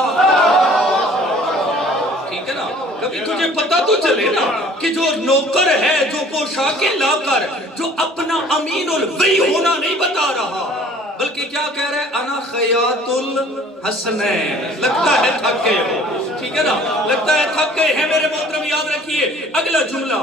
ठीक है ना? कभी तुझे पता तो चले ना कि जो नौकर है, जो पोशाकें लाकर, जो अपना अमीनुल वही होना नहीं बता रहा। बल्कि क्या कह रहे हैं? अना खयातुल हसनैन लगता है थक गए हो। ठीक है ना? लगता है थक गए हैं मेरे मोहतरम, याद रखिए। अगला जुमला।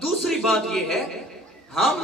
दूसरी बात यह है हम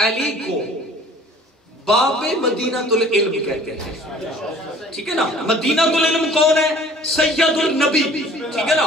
अली को बाबे मदीनातुल इल्म कहते हैं। ठीक है ना? मदीनातुल इल्म कौन है? सैयदुल नबी। ठीक है ना?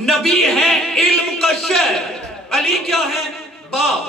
नबी है इल्म का शहर। अली क्या है? बाब,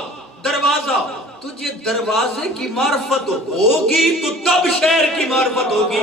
दरवाज़ा। तुझे दरवाजे की मार्फत होगी तो तब शहर की मार्फत होगी।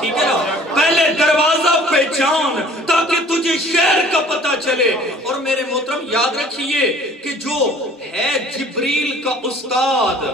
ठीक है ना? पहले दरवाज़ा पहचान ताकि तुझे शहर का पता चले। और मेरे मोहतरम, याद रखिए कि जो है जिब्रील का उस्ताद,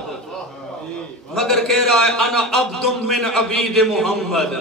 मगर कह रहा है, अना अब्दुम मिन अबीद मोहम्मद।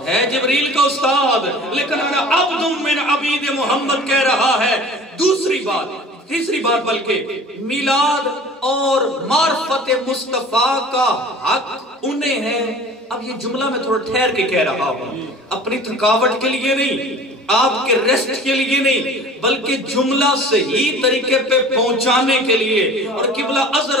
है जिब्रील का उस्ताद, लेकिन अना अब्दुम मिन अबीद मोहम्मद कह रहा है। दूसरी बात, तीसरी बात बल्कि, मिलाद और मार्फत मुस्तफ़ा का हक उन्हें है। अब ये जुमला मैं थोड़ा ठहर के कह रहा हूँ। अपनी थकावट के लिए नहीं, आपके रेस्ट के लिए नहीं, बल्कि जुमला सही तरीके पे पहुँचाने के लिए। और किबला अजर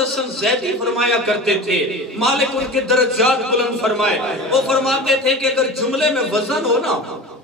हसन जैदी फरमाया करते थे, मालिक उनके दर्जात बुलंद फरमाए। वो फरमाते थे कि अगर जुमले में वज़न हो ना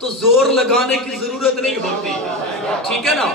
तो ज़ोर लगाने की ज़रूरत नहीं होती। ठीक है ना?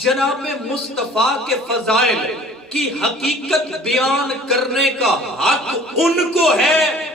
जनाब मुस्तफ़ा के फजाइल की हकीकत बयान करने का हक उनको है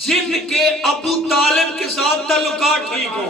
जिनके अबू तालिब के साथ तल्लुका ठीक हो।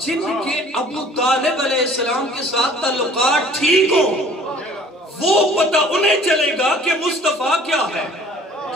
जिनके अबू तालिब अलैहिस्सलाम के साथ ताल्लुकात ठीक हो, वो पता उन्हें चलेगा कि मुस्तफ़ा क्या है।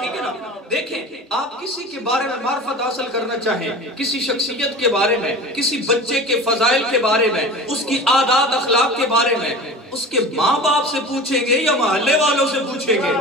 ठीक है ना? देखें, आप किसी के बारे में मार्फत हासिल करना चाहें, किसी शख्सियत के बारे में, किसी बच्चे के फजाइल के बारे में, उसकी आदात अखलाक के बारे में, उसके माँ बाप से पूछेंगे या मोहल्ले वालों से पूछेंगे?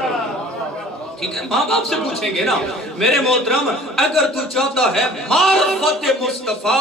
ठीक है माँ बाप से पूछेंगे ना? मेरे मोहतरम, अगर तू चाहता है मार्फत मुस्तफ़ा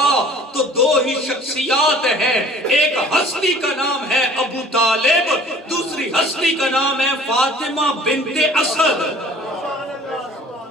तो दो ही शख्सियात हैं। एक हस्ती का नाम है अबू तालिब, दूसरी हस्ती का नाम है फातिमा बिनते असद।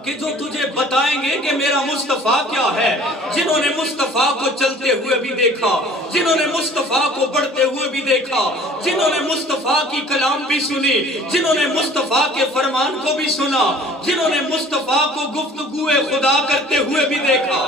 कि जो तुझे बताएँगे कि मेरा मुस्तफ़ा क्या है जिन्होंने मुस्तफ़ा को चलते हुए भी देखा जिन्होंने मुस्तफ़ा को बढ़ते हुए भी देखा जिन्होंने मुस्तफ़ा की कलाम भी सुनी जिन्होंने मुस्तफ़ा के फरमान को भी सुना जिन्होंने मुस्तफ़ा को गुफ्तगुए खुदा करते हुए भी देखा।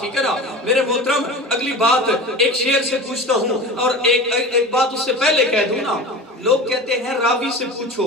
ठीक है ना? मेरे मोहतरम अगली बात एक शेर से पूछता हूँ और एक, एक एक बात उससे पहले कह दू ना। लोग कहते हैं रावी से पूछो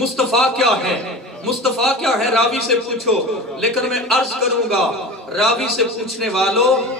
मुस्तफ़ा क्या है? मुस्तफ़ा क्या है? रावी से पूछो। लेकिन मैं अर्ज़ करूँगा, रावी से पूछने वालों,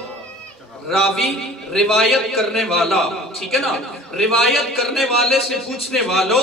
रावी रिवायत करने वाला, ठीक है ना? रिवायत करने वाले से पूछने वालों,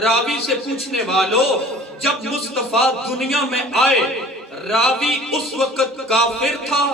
रावी से पूछने वालों, जब मुस्तफ़ा दुनिया में आए, रावी उस वक्त काफिर था।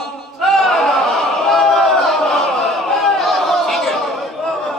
ठीक है?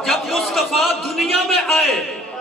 जब मुस्तफ़ा दुनिया में आए,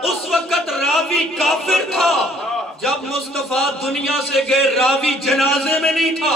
उस वक्त रावी काफिर था। जब मुस्तफ़ा दुनिया से गए रावी जनाजे में नहीं था।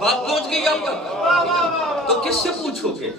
बात पहुँच गई आप तक? तो किससे पूछोगे?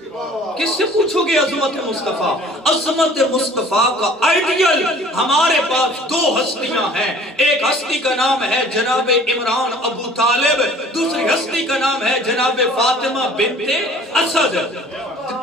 किससे पूछोगे अजमत मुस्तफ़ा? अजमत मुस्तफ़ा का आइडियल हमारे पास दो हस्तियाँ हैं। एक हस्ती का नाम है जनाब इमरान अबू तालिब, दूसरी हस्ती का नाम है जनाब फातिमा बिनते असद।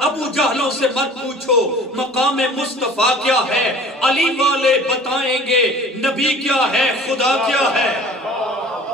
अबू जहलों से मत पूछो, मकाम मुस्तफ़ा क्या है? अली वाले बताएँगे, नबी क्या है, खुदा क्या है?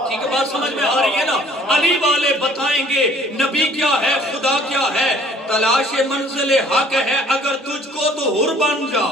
ठीक है, बात समझ में आ रही है ना? अली वाले बताएँगे, नबी क्या है, खुदा क्या है? तलाश मंजिल हक है, अगर तुझको तो हुर बन जा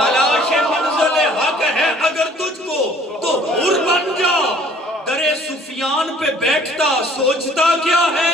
तलाश मंजिल हक है, अगर तुझको तो हुर बन जा दरे सुफियान पे बैठता, सोचता क्या है?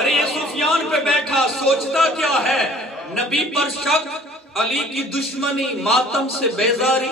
दरे सुफियान पे बैठा सोचता क्या है? नबी पर शक, अली की दुश्मनी, मातम से बेजारी।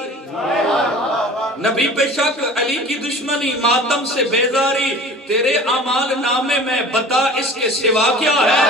नबी पे शक, अली की दुश्मनी, मातम से बेजारी। तेरे अमाल नामे में बता इसके सिवा क्या है?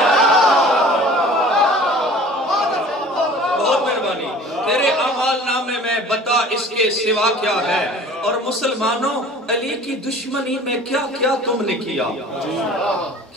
बहुत मेहरबानी। तेरे अमाल नामे में बता इसके सिवा क्या है? और मुसलमानों, अली की दुश्मनी में क्या क्या तुमने किया?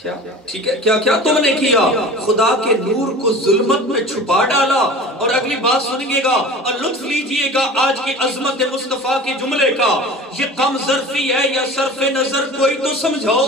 क्या? ठीक है, क्या क्या तुमने किया? खुदा के नूर को जुल्मत में छुपा डाला और अगली बात सुनिएगा और लुत्फ लीजिएगा आज की अजमत मुस्तफ़ा के जुमले का। ये कम जरफी है या सरफ नज़र कोई तो समझाओ।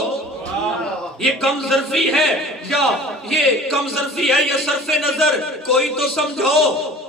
ये कम जरफी है या ये कम जरफी है या सरफ नज़र कोई तो समझो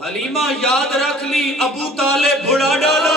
हलीमा याद रख ली, अबू ताले बुढ़ा डाला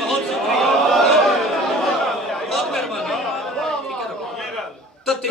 बहुत शुक्रिया बहुत मेहरबानी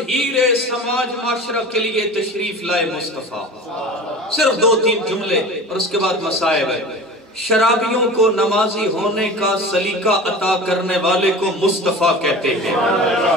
ततहीर समाज माशरा के लिए तशरीफ़ लाए मुस्तफ़ा। सिर्फ़ दो तीन जुमले और उसके बाद मसायब है। शराबियों को नमाजी होने का सलीका अता करने वाले को मुस्तफ़ा कहते हैं।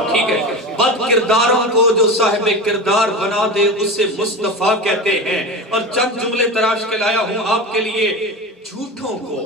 ठीक है? बद किरदारों को जो साहिब किरदार बना दे, उसे मुस्तफ़ा कहते हैं। और चंद जुमले तराश के लाया हूँ आपके लिए, झूठों को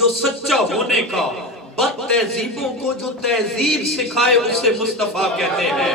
जो सच्चा होने का बद तहजीबों को जो तहजीब सिखाए उसे मुस्तफ़ा कहते हैं।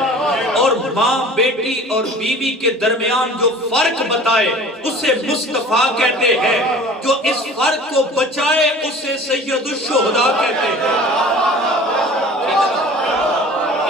और माँ, बेटी और बीवी के दरमियान जो फ़र्क बताए, उसे मुस्तफ़ा कहते हैं। जो इस फ़र्क को बचाए, उसे सैयदुशोहदा कहते हैं।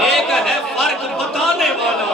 एक है फ़र्क बताने वाला,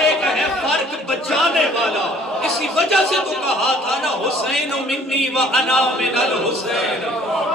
एक है फ़र्क बचाने वाला। इसी वजह से तो कहा था ना, हुसैन मिन्नी व अना मिनल हुसैन।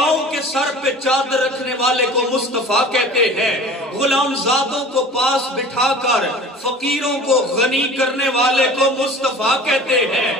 बेवाओं के सर पे चादर रखने वाले को मुस्तफ़ा कहते हैं। गुलाम जादों को पास बिठाकर, फकीरों को गनी करने वाले को मुस्तफ़ा कहते हैं।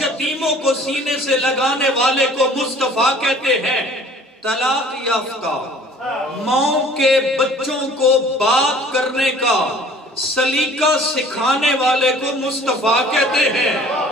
यतीमों को सीने से लगाने वाले को मुस्तफ़ा कहते हैं। तलाक याफ्ता माओ के बच्चों को बात करने का, सलीका सिखाने वाले को मुस्तफ़ा कहते हैं।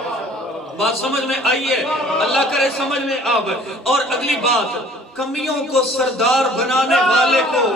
बात समझ में आई है? अल्लाह करे समझ में अब। और अगली बात, कमियों को सरदार बनाने वाले को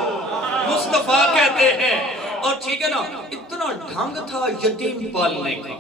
मुस्तफ़ा कहते हैं। और ठीक है ना, इतना ढंग था यतीम पालने का।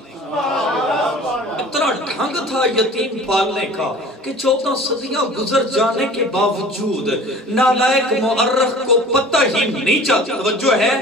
इतना ढंग था यतीम पालने का कि चौदह सदियाँ गुजर जाने के बावजूद नालायक मुअर्रख को पता ही नहीं चलता। जो है?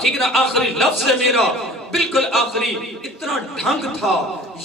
ठीक है ना, आखिरी लफ्ज है मेरा। बिल्कुल आखिरी इतना ढंग था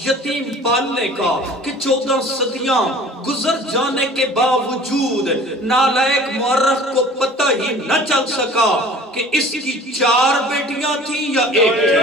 यतीम पालने का कि चौदह सदियाँ गुजर जाने के बावजूद नालायक मुर्रख को पता ही न चल सका कि इसकी चार बेटियाँ थी या एक थी।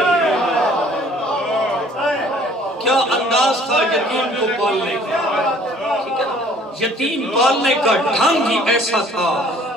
क्या अंदाज था यतीम को पालने का? यतीम पालने का ढंग ही ऐसा था।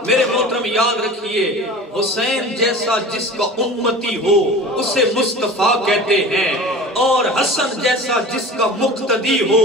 मेरे मोहतरम, याद रखिए, हुसैन जैसा जिसका उम्मती हो, उसे मुस्तफ़ा कहते हैं। और हसन जैसा जिसका मुक्तदी हो,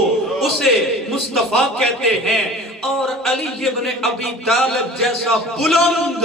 उसे मुस्तफ़ा कहते हैं। और अली इब्न अबी तालिब जैसा बुलंद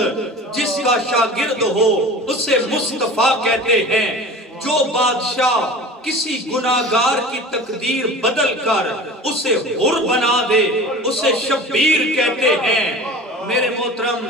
जिसका शागिर्द हो, उसे मुस्तफ़ा कहते हैं। जो बादशाह किसी गुनागार की तकदीर बदल कर उसे हुर बना दे, उसे शब्बीर कहते हैं। मेरे मोहतरम,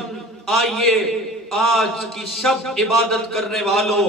आइए आज की शब इबादत करने वालों,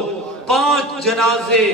पाँच जनाजे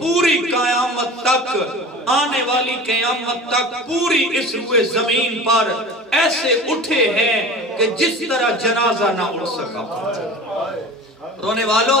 पूरी कयामत तक, आने वाली कयामत तक पूरी इस हुए ज़मीन पर ऐसे उठे हैं कि जिस तरह जनाजा ना उठ सका। रोने वालों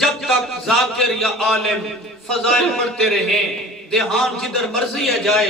जब तक जाकिर या आलिम फजाइल पढ़ते रहे, देहान जिधर मर्ज़ी है जाए,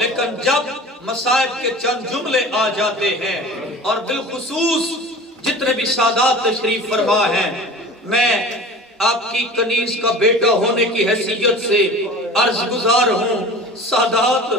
लेकिन जब मसाइब के चंद जुमले आ जाते हैं और बिलखसूस जितने भी सादात तशरीफ़ फरमा है, मैं आपकी कनीज का बेटा होने की हैसियत से अर्ज़ गुजार हूँ, सादात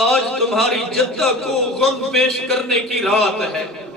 आज तुम्हारी जद्दा को गम पेश करने की रात है।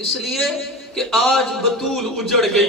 इसलिए कि आज बतूल उजड़ गई।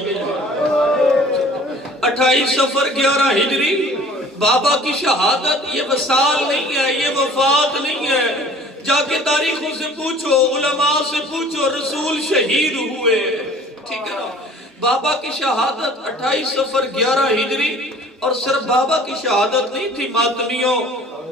अट्ठाईस सफ़र ग्यारह हिजरी। बाबा की शहादत, ये वसाल नहीं है, ये वफात नहीं है। जाके तारीखों से पूछो, उलमा से पूछो, रसूल शहीद हुए। ठीक है ना? बाबा की शहादत 28 सफ़र 11 हिजरी। और सिर्फ़ बाबा की शहादत नहीं थी, मातमियों,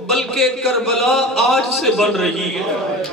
बल्कि करबला आज से बन रही है।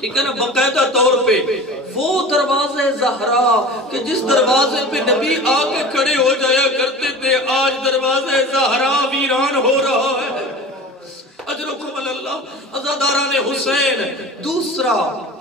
ठीक है ना? बकायदा तौर पे। वो दरवाजे जहरा कि जिस दरवाजे पे नबी आके खड़े हो जाया करते थे, आज दरवाजे जहरा वीरान हो रहा है। हुसैन, दूसरा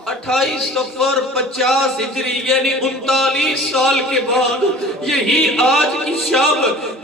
अट्ठाईस सफ़र पचास हिजरी, यानी उनतालीस साल के बाद, यही आज की शब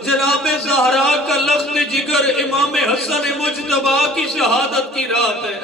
जनाब जहरा का लख्त जिगर इमाम हसन मुजतबा की शहादत की रात है।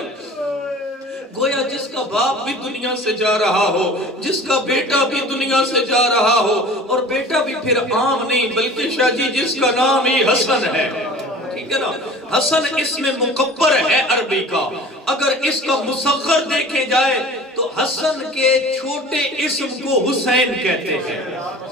बाप भी दुनिया से जा रहा हो, जिसका बेटा भी दुनिया से जा रहा हो, और बेटा भी फिर आम नहीं, बल्कि शाहजी जिसका नाम ही हसन है। ठीक है ना? हसन इसमें मुकबर है अरबी का। अगर इसका मुसखर देखे जाए तो हसन के छोटे इसम को हुसैन कहते हैं।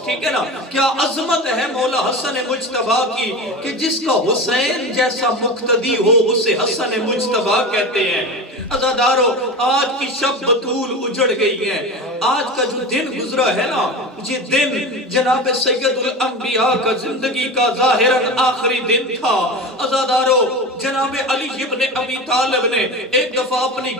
ठीक है ना? क्या अजमत है मौला हसन मुशतबा की कि जिसका हुसैन जैसा मुख्तदी हो, उसे हसन मुशतबा कहते हैं? आज की शब बतूल उजड़ गई है। आज का जो दिन गुजरा है ना, ये दिन जनाब सैयदुल अंबिया का ज़िंदगी का जाहिरन आखिरी दिन था। आजादारो, जनाब अली इब्ने अबी तालिब ने एक दफ़ा अपनी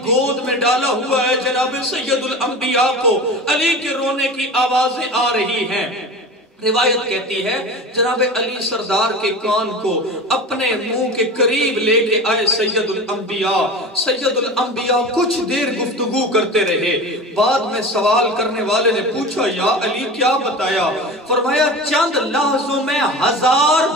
गोद में डाला हुआ है जनाब सैयदुल अंबिया को। अली के रोने की आवाज़ें आ रही हैं। रिवायत कहती है, जनाब अली सरदार के कान को अपने मुँह के करीब लेके आए सैयदुल अंबिया। सैयदुल अंबिया कुछ देर गुफ्तगू करते रहे। बाद में सवाल करने वाले ने पूछा, या अली, क्या बताया? फरमाया, चंद लहजों में हज़ार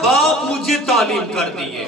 बाप मुझे तालीम कर दिए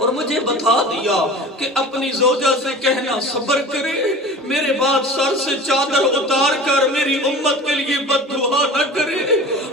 और मुझे बता दिया कि अपनी जोजा से कहना सबर करे मेरे बाद सर से चादर उतार कर मेरी उम्मत के लिए बददुआ न करे।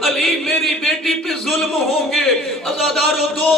अली, मेरी बेटी पे जुल्म होंगे। अजादारों, दो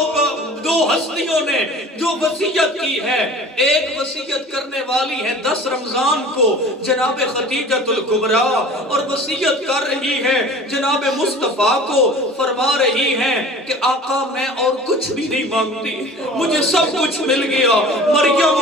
दो हस्तियों ने जो वसीयत की है, एक वसीयत करने वाली है दस रमज़ान को, जनाब खतीजतुल कुबरा। और वसीयत कर रही है जनाब मुस्तफ़ा को, फरमा रही है कि, आका, मैं और कुछ भी नहीं मांगती। मुझे सब कुछ मिल गया। मरियम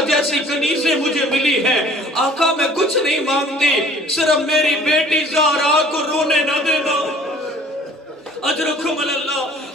जैसी कनीजे मुझे मिली है। आका, मैं कुछ नहीं मांगती, सिर्फ़ मेरी बेटी जारा को रोने न देना।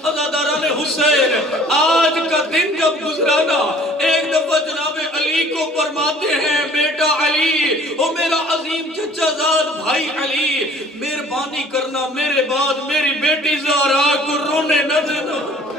अजादारा ने हुसैन, आज का दिन जब गुजरा ना एक दफ़ा जनाब अली को फरमाते हैं, बेटा अली, ओ मेरा अजीम चचाजाद भाई अली, मेहरबानी करना, मेरे बाद मेरी बेटी जारा को रोने न देना।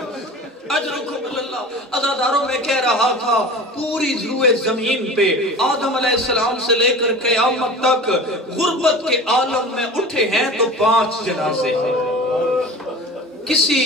अजादारों में कह रहा था, पूरी जुए ज़मीन पे आदम सलाम से लेकर कयामत तक गुर्बत के आलम में उठे हैं तो पाँच जनाजे हैं। किसी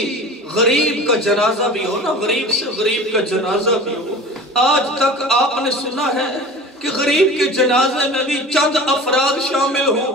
गरीब का जनाजा भी हो ना, गरीब से गरीब का जनाजा भी हो, आज तक आपने सुना है कि गरीब के जनाजे में भी चंद अफराद शामिल हो।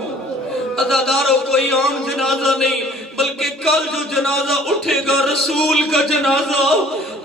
अदादारों कोई आम जनाजा नहीं बल्कि कल जो जनाजा उठेगा, रसूल का जनाजा।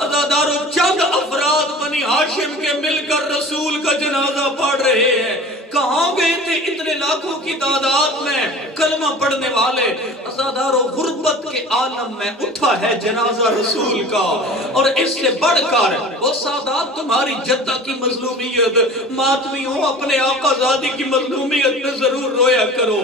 अदादारों, चंद अफराद बनी हाशिम के मिलकर रसूल का जनाजा पढ़ रहे हैं। कहा गए थे इतने लाखों की तादाद में? कलमा पढ़ने वाले। अजादारों गुर्बत के आलम में उठा है जनाजा रसूल का। और इससे बढ़कर, वो सादात तुम्हारी जद्दा की मजलूमियत मातमी हो अपने आकाजादी की मजलूमियत में ज़रूर रोया करो।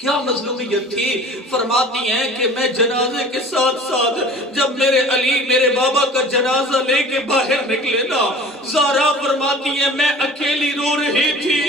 क्या मजलूमियत थी फरमाती हैं कि मैं जनाजे के साथ साथ जब मेरे अली, मेरे बाबा का जनाजा लेके बाहर निकले ना, जारा फरमाती है, मैं अकेली रो रही थी।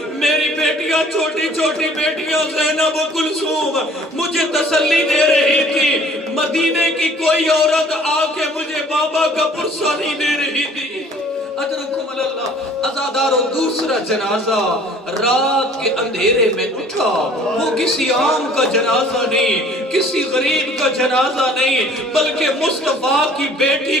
मेरी बेटियाँ, छोटी छोटी बेटियाँ, जैनब कुलसूम मुझे तसल्ली दे रही थी। मदीने की कोई औरत आके मुझे बाबा का पुरसा नहीं दे रही थी। अजादारो दूसरा जनाजा। रात के अंधेरे में उठा। वो किसी आम का जनाजा नहीं, किसी गरीब का जनाजा नहीं, बल्कि मुस्तफ़ा की बेटी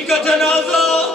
का जनाजा।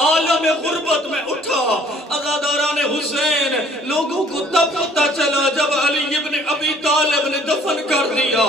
आलम गुर्बत में उठा। अजादारा ने हुसैन, लोगों को तब पता चला जब अली इब्ने अबी तालिब ने दफन कर दिया।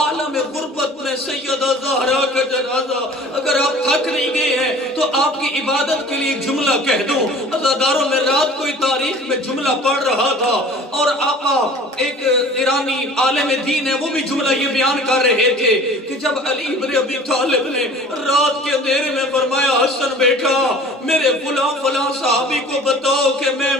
आलम गुर्बत में सैयदा जहरा का जनाजा, अगर आप थक नहीं गए हैं तो आपकी इबादत के लिए जुमला कह दूँ। अजादारों में रात कोई तारीख में जुमला पढ़ रहा था। और आपा, एक ईरानी आलम दीन है, वो भी जुमला ये बयान कर रहे थे कि जब अली इब्ने अबी तालिब ने रात के अंधेरे में फरमाया, हसन बेटा, मेरे फुला फला साहबी को बताओ कि मैं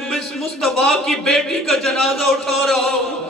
मुस्तफ़ा की बेटी का जनाजा उठा रहा हूँ।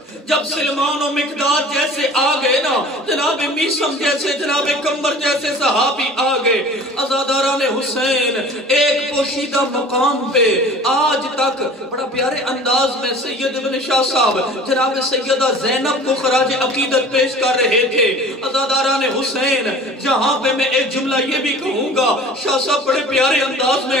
जब सलमान और मिकदार जैसे आ गए ना, जनाब मीसम जैसे, जनाब कम्बर जैसे सहाबी आ गए। अजादारा ने हुसैन एक पोशीदा मकाम पे आज तक बड़ा प्यारे अंदाज में सैयद इब्न शाह साहब, जनाब सैयदा जैनब को खराज अकीदत पेश कर रहे थे। अजादारा ने हुसैन, जहाँ पे मैं एक जुमला ये भी कहूँगा, शाह साहब, बड़े प्यारे अंदाज में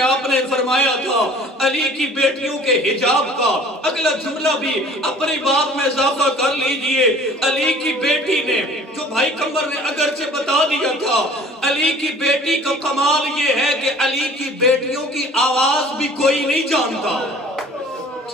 आपने फरमाया था, अली की बेटियों के हिजाब का अगला जुमला भी अपनी बात में इजाफा कर लीजिए। अली की बेटी ने, जो भाई कमर ने अगरचे बता दिया था, अली की बेटी का कमाल ये है कि अली की बेटियों की आवाज़ भी कोई नहीं जानता।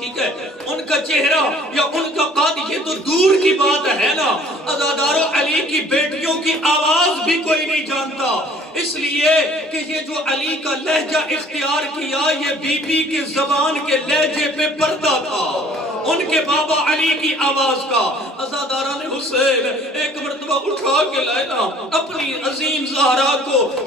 ठीक है? उनका चेहरा या उनका कद, ये तो दूर की बात है ना। अजादारों अली की बेटियों की आवाज़ भी कोई नहीं जानता। इसलिए कि ये जो अली का लहजा इख्तियार किया, ये बीबी के जबान के लहजे पे पर्दा था। उनके बाबा अली की आवाज़ का। अजादारा ने हुसैन, एक मरतबा उठा के लाया अपनी अजीम जहरा को,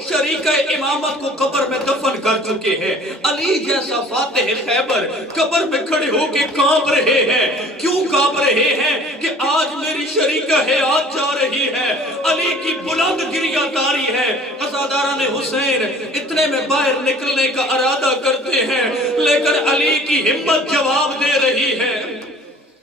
शरीक इमामत को कब्र में दफन कर चुके हैं। अली जैसा फातेह खैबर, कब्र में खड़े होके काँप रहे हैं। क्यों काँप रहे हैं कि आज मेरी शरीक है आज जा रही है? अली की बुलंद गिरिया तारी है। अजादारा ने हुसैन इतने में बाहर निकलने का इरादा करते हैं, लेकर अली की हिम्मत जवाब दे रही है।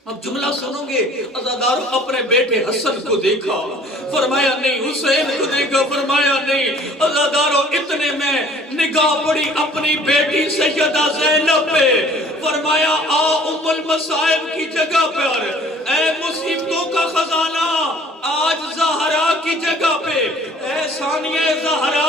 अब जुमला सुनोगे, अजादारों अपने बेटे हसन को देखा। फरमाया, नहीं, हुसैन को देखा, फरमाया, नहीं, अजादारों, इतने में निगाह पड़ी अपनी बेटी सैयदा जैनब पे। फरमाया, आ उम्मुल मसाइब की जगह पर ए मुसीबतों का खजाना आज जहरा की जगह पे एहसानिया सानिया जहरा,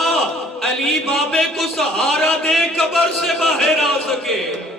अली बाबे को सहारा दे कबर से बाहर आ सके।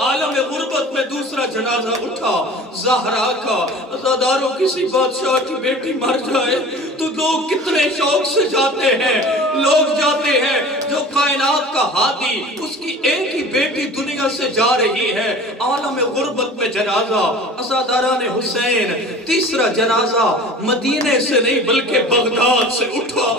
आलम गुर्बत में दूसरा जनाजा उठा। जहरा का अजादारों किसी बादशाह की बेटी मर जाए तो लोग कितने शौक से जाते हैं। लोग जाते हैं जो कायनात का हादी उसकी एक ही बेटी दुनिया से जा रही है। आलम गुर्बत में जनाजा अजादारा ने हुसैन, तीसरा जनाजा मदीने से नहीं, बल्कि बगदाद से उठा।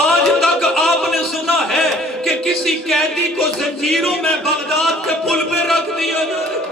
आज तक आपने सुना है कि किसी कैदी को जंजीरों में बगदाद के पुल पे रख दिया। जाए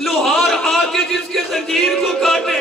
लोहार आके जिसके जंजीर को काटे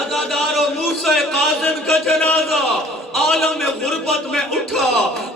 अदादार और मूसा काजन का जनाजा आलम गुर्बत में उठा।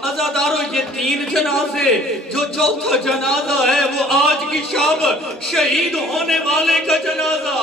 अजादारों, ये तीन जनाजे, जो चौथा जनाजा है, वो आज की शाम शहीद होने वाले का जनाजा।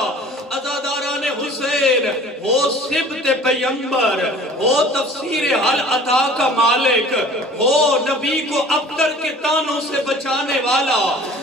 अजादारा ने हुसैन, हो सिबत पैगंबर, हो तफसीर हल अता का मालिक, हो नबी को अब्तर के तानों से बचाने वाला।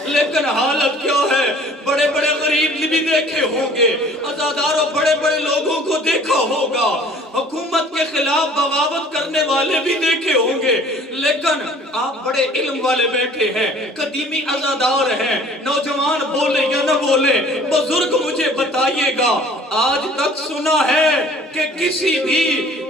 लेकिन हालत क्या है? बड़े बड़े गरीब भी देखे होंगे अजादारों बड़े बड़े लोगों को देखा होगा। हुकूमत के खिलाफ बगावत करने वाले भी देखे होंगे। लेकिन आप बड़े इल्म वाले बैठे हैं, कदीमी अजादार हैं। नौजवान बोले या न बोले, बुज़ुर्ग मुझे बताइएगा, आज तक सुना है कि किसी भी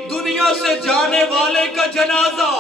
दुनिया से जाने वाले का जनाजा,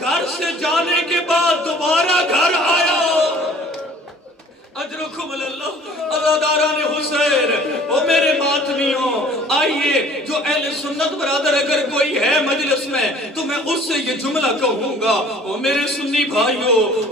घर से जाने के बाद दोबारा घर आया।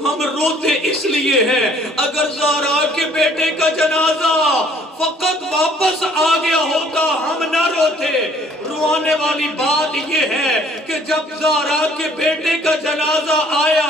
हम रोते इसलिए हैं अगर जारा के बेटे का जनाजा फकत वापस आ गया होता हम न रोते। रुआने वाली बात ये है कि जब जारा के बेटे का जनाजा आया,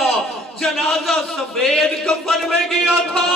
जनाजा सफ़ेद कफन में गया था।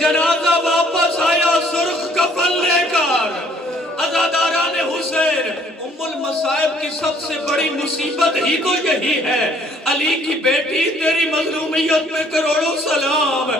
जनाजा वापस आया सुर्ख कफन लेकर। अजादारा ने हुसैन, उम्मुल मसाइब की सबसे बड़ी मुसीबत ही तो यही है। अली की बेटी तेरी मजलूमियत में करोड़ों सलाम।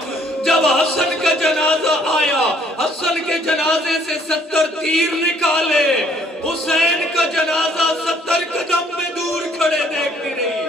जब हसन का जनाजा आया, हसन के जनाजे से सत्तर तीर निकाले। हुसैन का जनाजा सत्तर कदम में दूर खड़े देखती रही।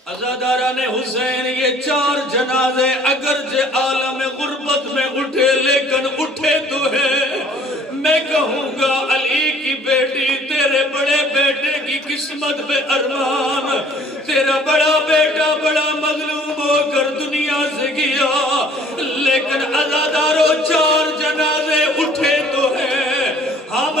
ने हुसैन, ये चार जनाजे अगर जे आलम गुर्बत में उठे, लेकिन उठे तो है। मैं कहूँगा, अली की बेटी, तेरे बड़े बेटे की किस्मत पे अरमान। तेरा बड़ा बेटा बड़ा मजलूम होकर दुनिया से गया। लेकिन अजादारो चार जनाजे उठे तो है। हम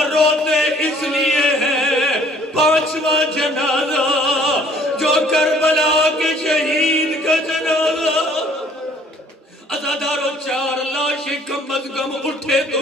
रोते इसलिए हैं, पांचवा जनाजा, जो करबला के शहीद का जनाजा। अजादारों चार लाशें कम अज कम उठे तो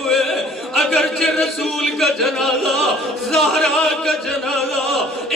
अगर रसूल का जनाजा, जहरा का जनाजा,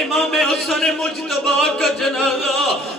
इमाम हसन मुजतबा का जनाजा,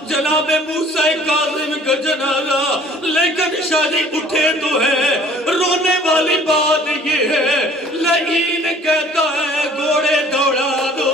जनाब मूसा काजिम का जनाजा, लेकिन शादी उठे तो है। रोने वाली बात ये है, लईन कहता है, घोड़े दौड़ा दो।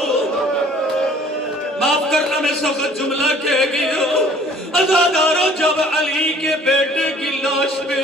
माफ़ करना, मैं सख्त जुमला कह गया अजादारों जब अली के बेटे की लाश पे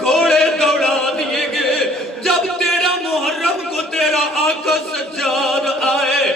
घोड़े दौड़ा दिए गए। जब तेरा मुहर्रम को तेरा आका सज्जाद आए,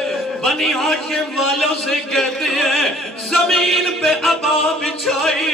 बनी हाशिम वालों से कहते हैं, ज़मीन पे अबा बिछाई,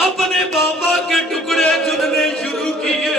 अपने बाबा के टुकड़े चुनने शुरू किए।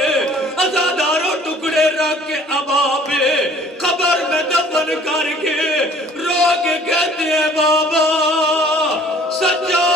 अजादारों टुकड़े रख के अबा पे कबर में दफन करके रो के कहते हैं, बाबा सज्जाद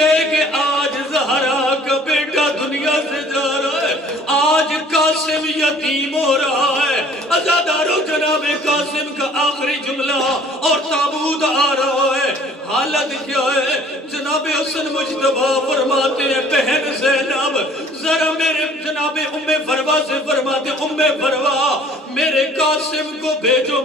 कि आज जहरा का बेटा दुनिया से जा रहा है। आज कासिम यतीम हो रहा है। अजादारो जनाब कासिम का आखिरी जुमला और ताबूत आ रहा है। हालत क्या है? जनाब हसन मुजतबा फरमाते हैं, बहन जैनब, जरा मेरे जनाब उम्मे फरवा से फरमाते, उम्मे फरवा, मेरे कासिम को भेजो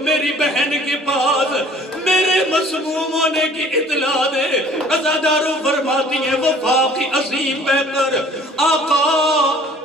मेरी बहन के पास। मेरे मसमूम होने की इतला दे, अजादारों फरमाती है वो फाकी अजीम बेहतर। आका,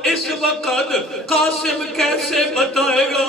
इस वक्त कासिम कैसे बताएगा?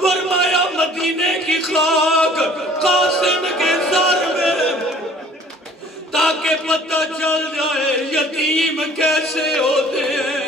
फरमाया, मदीने की खाक कासिम के सर में ताकि पता चल जाए, यतीम कैसे होते हैं?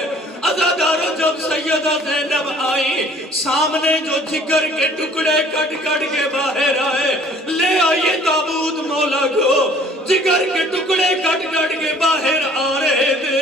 अजादारों जब सैयदा जैनब आई, सामने जो जिगर के टुकड़े कट कट के बाहर आए, ले आइए ताबूत मौला को। जिगर के टुकड़े कट कट के बाहर आ रहे थे।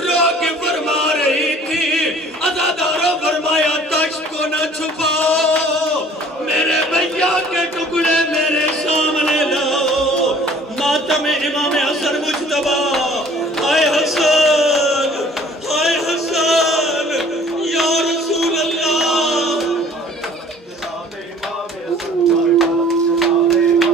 रो के फरमा रही थी। अजादारों फरमाया, तश को न छुपाओ मेरे भैया के टुकड़े मेरे सामने लाओ। मातम इमाम असर मुझ दबाओ